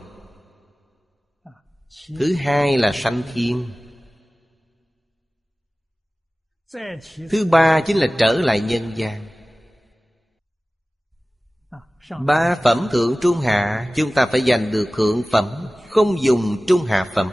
Thứ hai là sanh thiên. Thứ ba chính là trở lại nhân gian. Ba phẩm thượng trung hạ, Chúng ta phải giành được thượng phẩm, Không dùng trung hạ phẩm.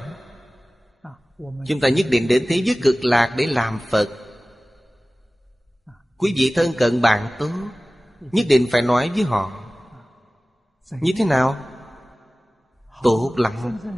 Chúng ta nhất định đến thế giới cực lạc để làm Phật. Quý vị thân cận bạn tốt, Nhất định phải nói với họ. Như thế nào? Tốt lắm.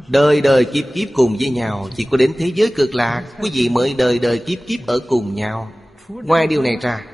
Đời đời kiếp kiếp cùng với nhau. Chỉ có đến thế giới cực lạc, Quý vị mới đời đời kiếp kiếp ở cùng nhau. Ngoài điều này ra,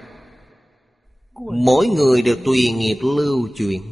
Mỗi người đều tùy nghiệp lưu chuyển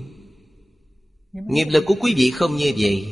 Nghiệp lực của quý vị không như vậy.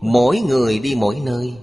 Mỗi người đi mỗi nơi.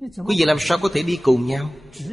Quý vị làm sao có thể đi cùng nhau?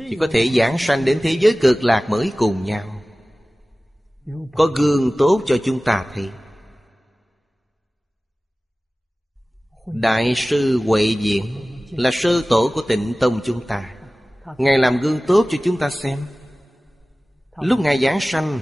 Chỉ có thể giảng sanh đến thế giới cực lạc mới cùng nhau. Có gương tốt cho chúng ta thấy Đại sư Huệ Diện Là sư tổ của tịnh tông chúng ta. Ngài làm gương tốt cho chúng ta xem. Lúc Ngài giảng sanh,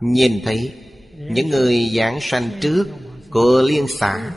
Nhìn thấy Những người giảng sanh trước Của liên xã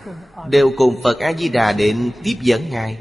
Đều cùng Phật A-di-đà định tiếp dẫn Ngài.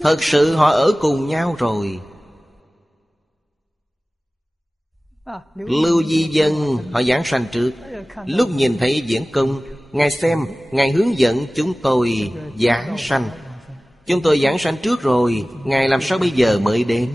Thật sự họ ở cùng nhau rồi. Lưu Di Dân, họ giảng sanh trước. Lúc nhìn thấy diễn công Ngài xem, Ngài hướng dẫn chúng tôi giảng sanh. Chúng tôi giảng sanh trước rồi, Ngài làm sao bây giờ mới đến?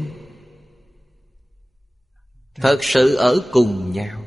Thật sự ở cùng nhau.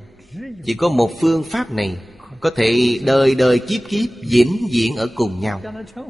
Chỉ có một phương pháp này Có thể đời đời kiếp kiếp diễn diễn ở cùng nhau.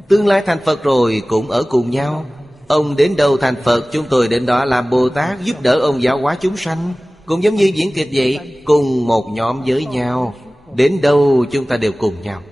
Tương lai thành Phật rồi cũng ở cùng nhau. Ông đến đâu thành Phật, Chúng tôi đến đó làm Bồ Tát Giúp đỡ ông giáo hóa chúng sanh. Cũng giống như diễn kịch vậy, Cùng một nhóm với nhau. Đến đâu chúng ta đều cùng nhau.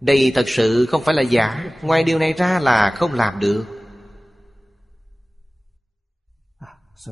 Đây thật sự không phải là giả. Ngoài điều này ra là không làm được.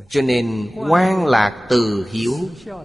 Cho nên quan lạc từ hiếu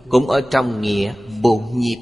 Cũng ở trong nghĩa bổn nhịp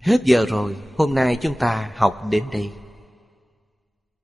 Hết giờ rồi, Hôm nay chúng ta học đến đây.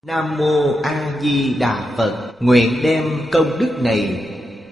Nam Mô A Di Đà Phật, Nguyện đem công đức này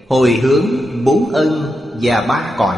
Hồi hướng bốn ân và ba cõi.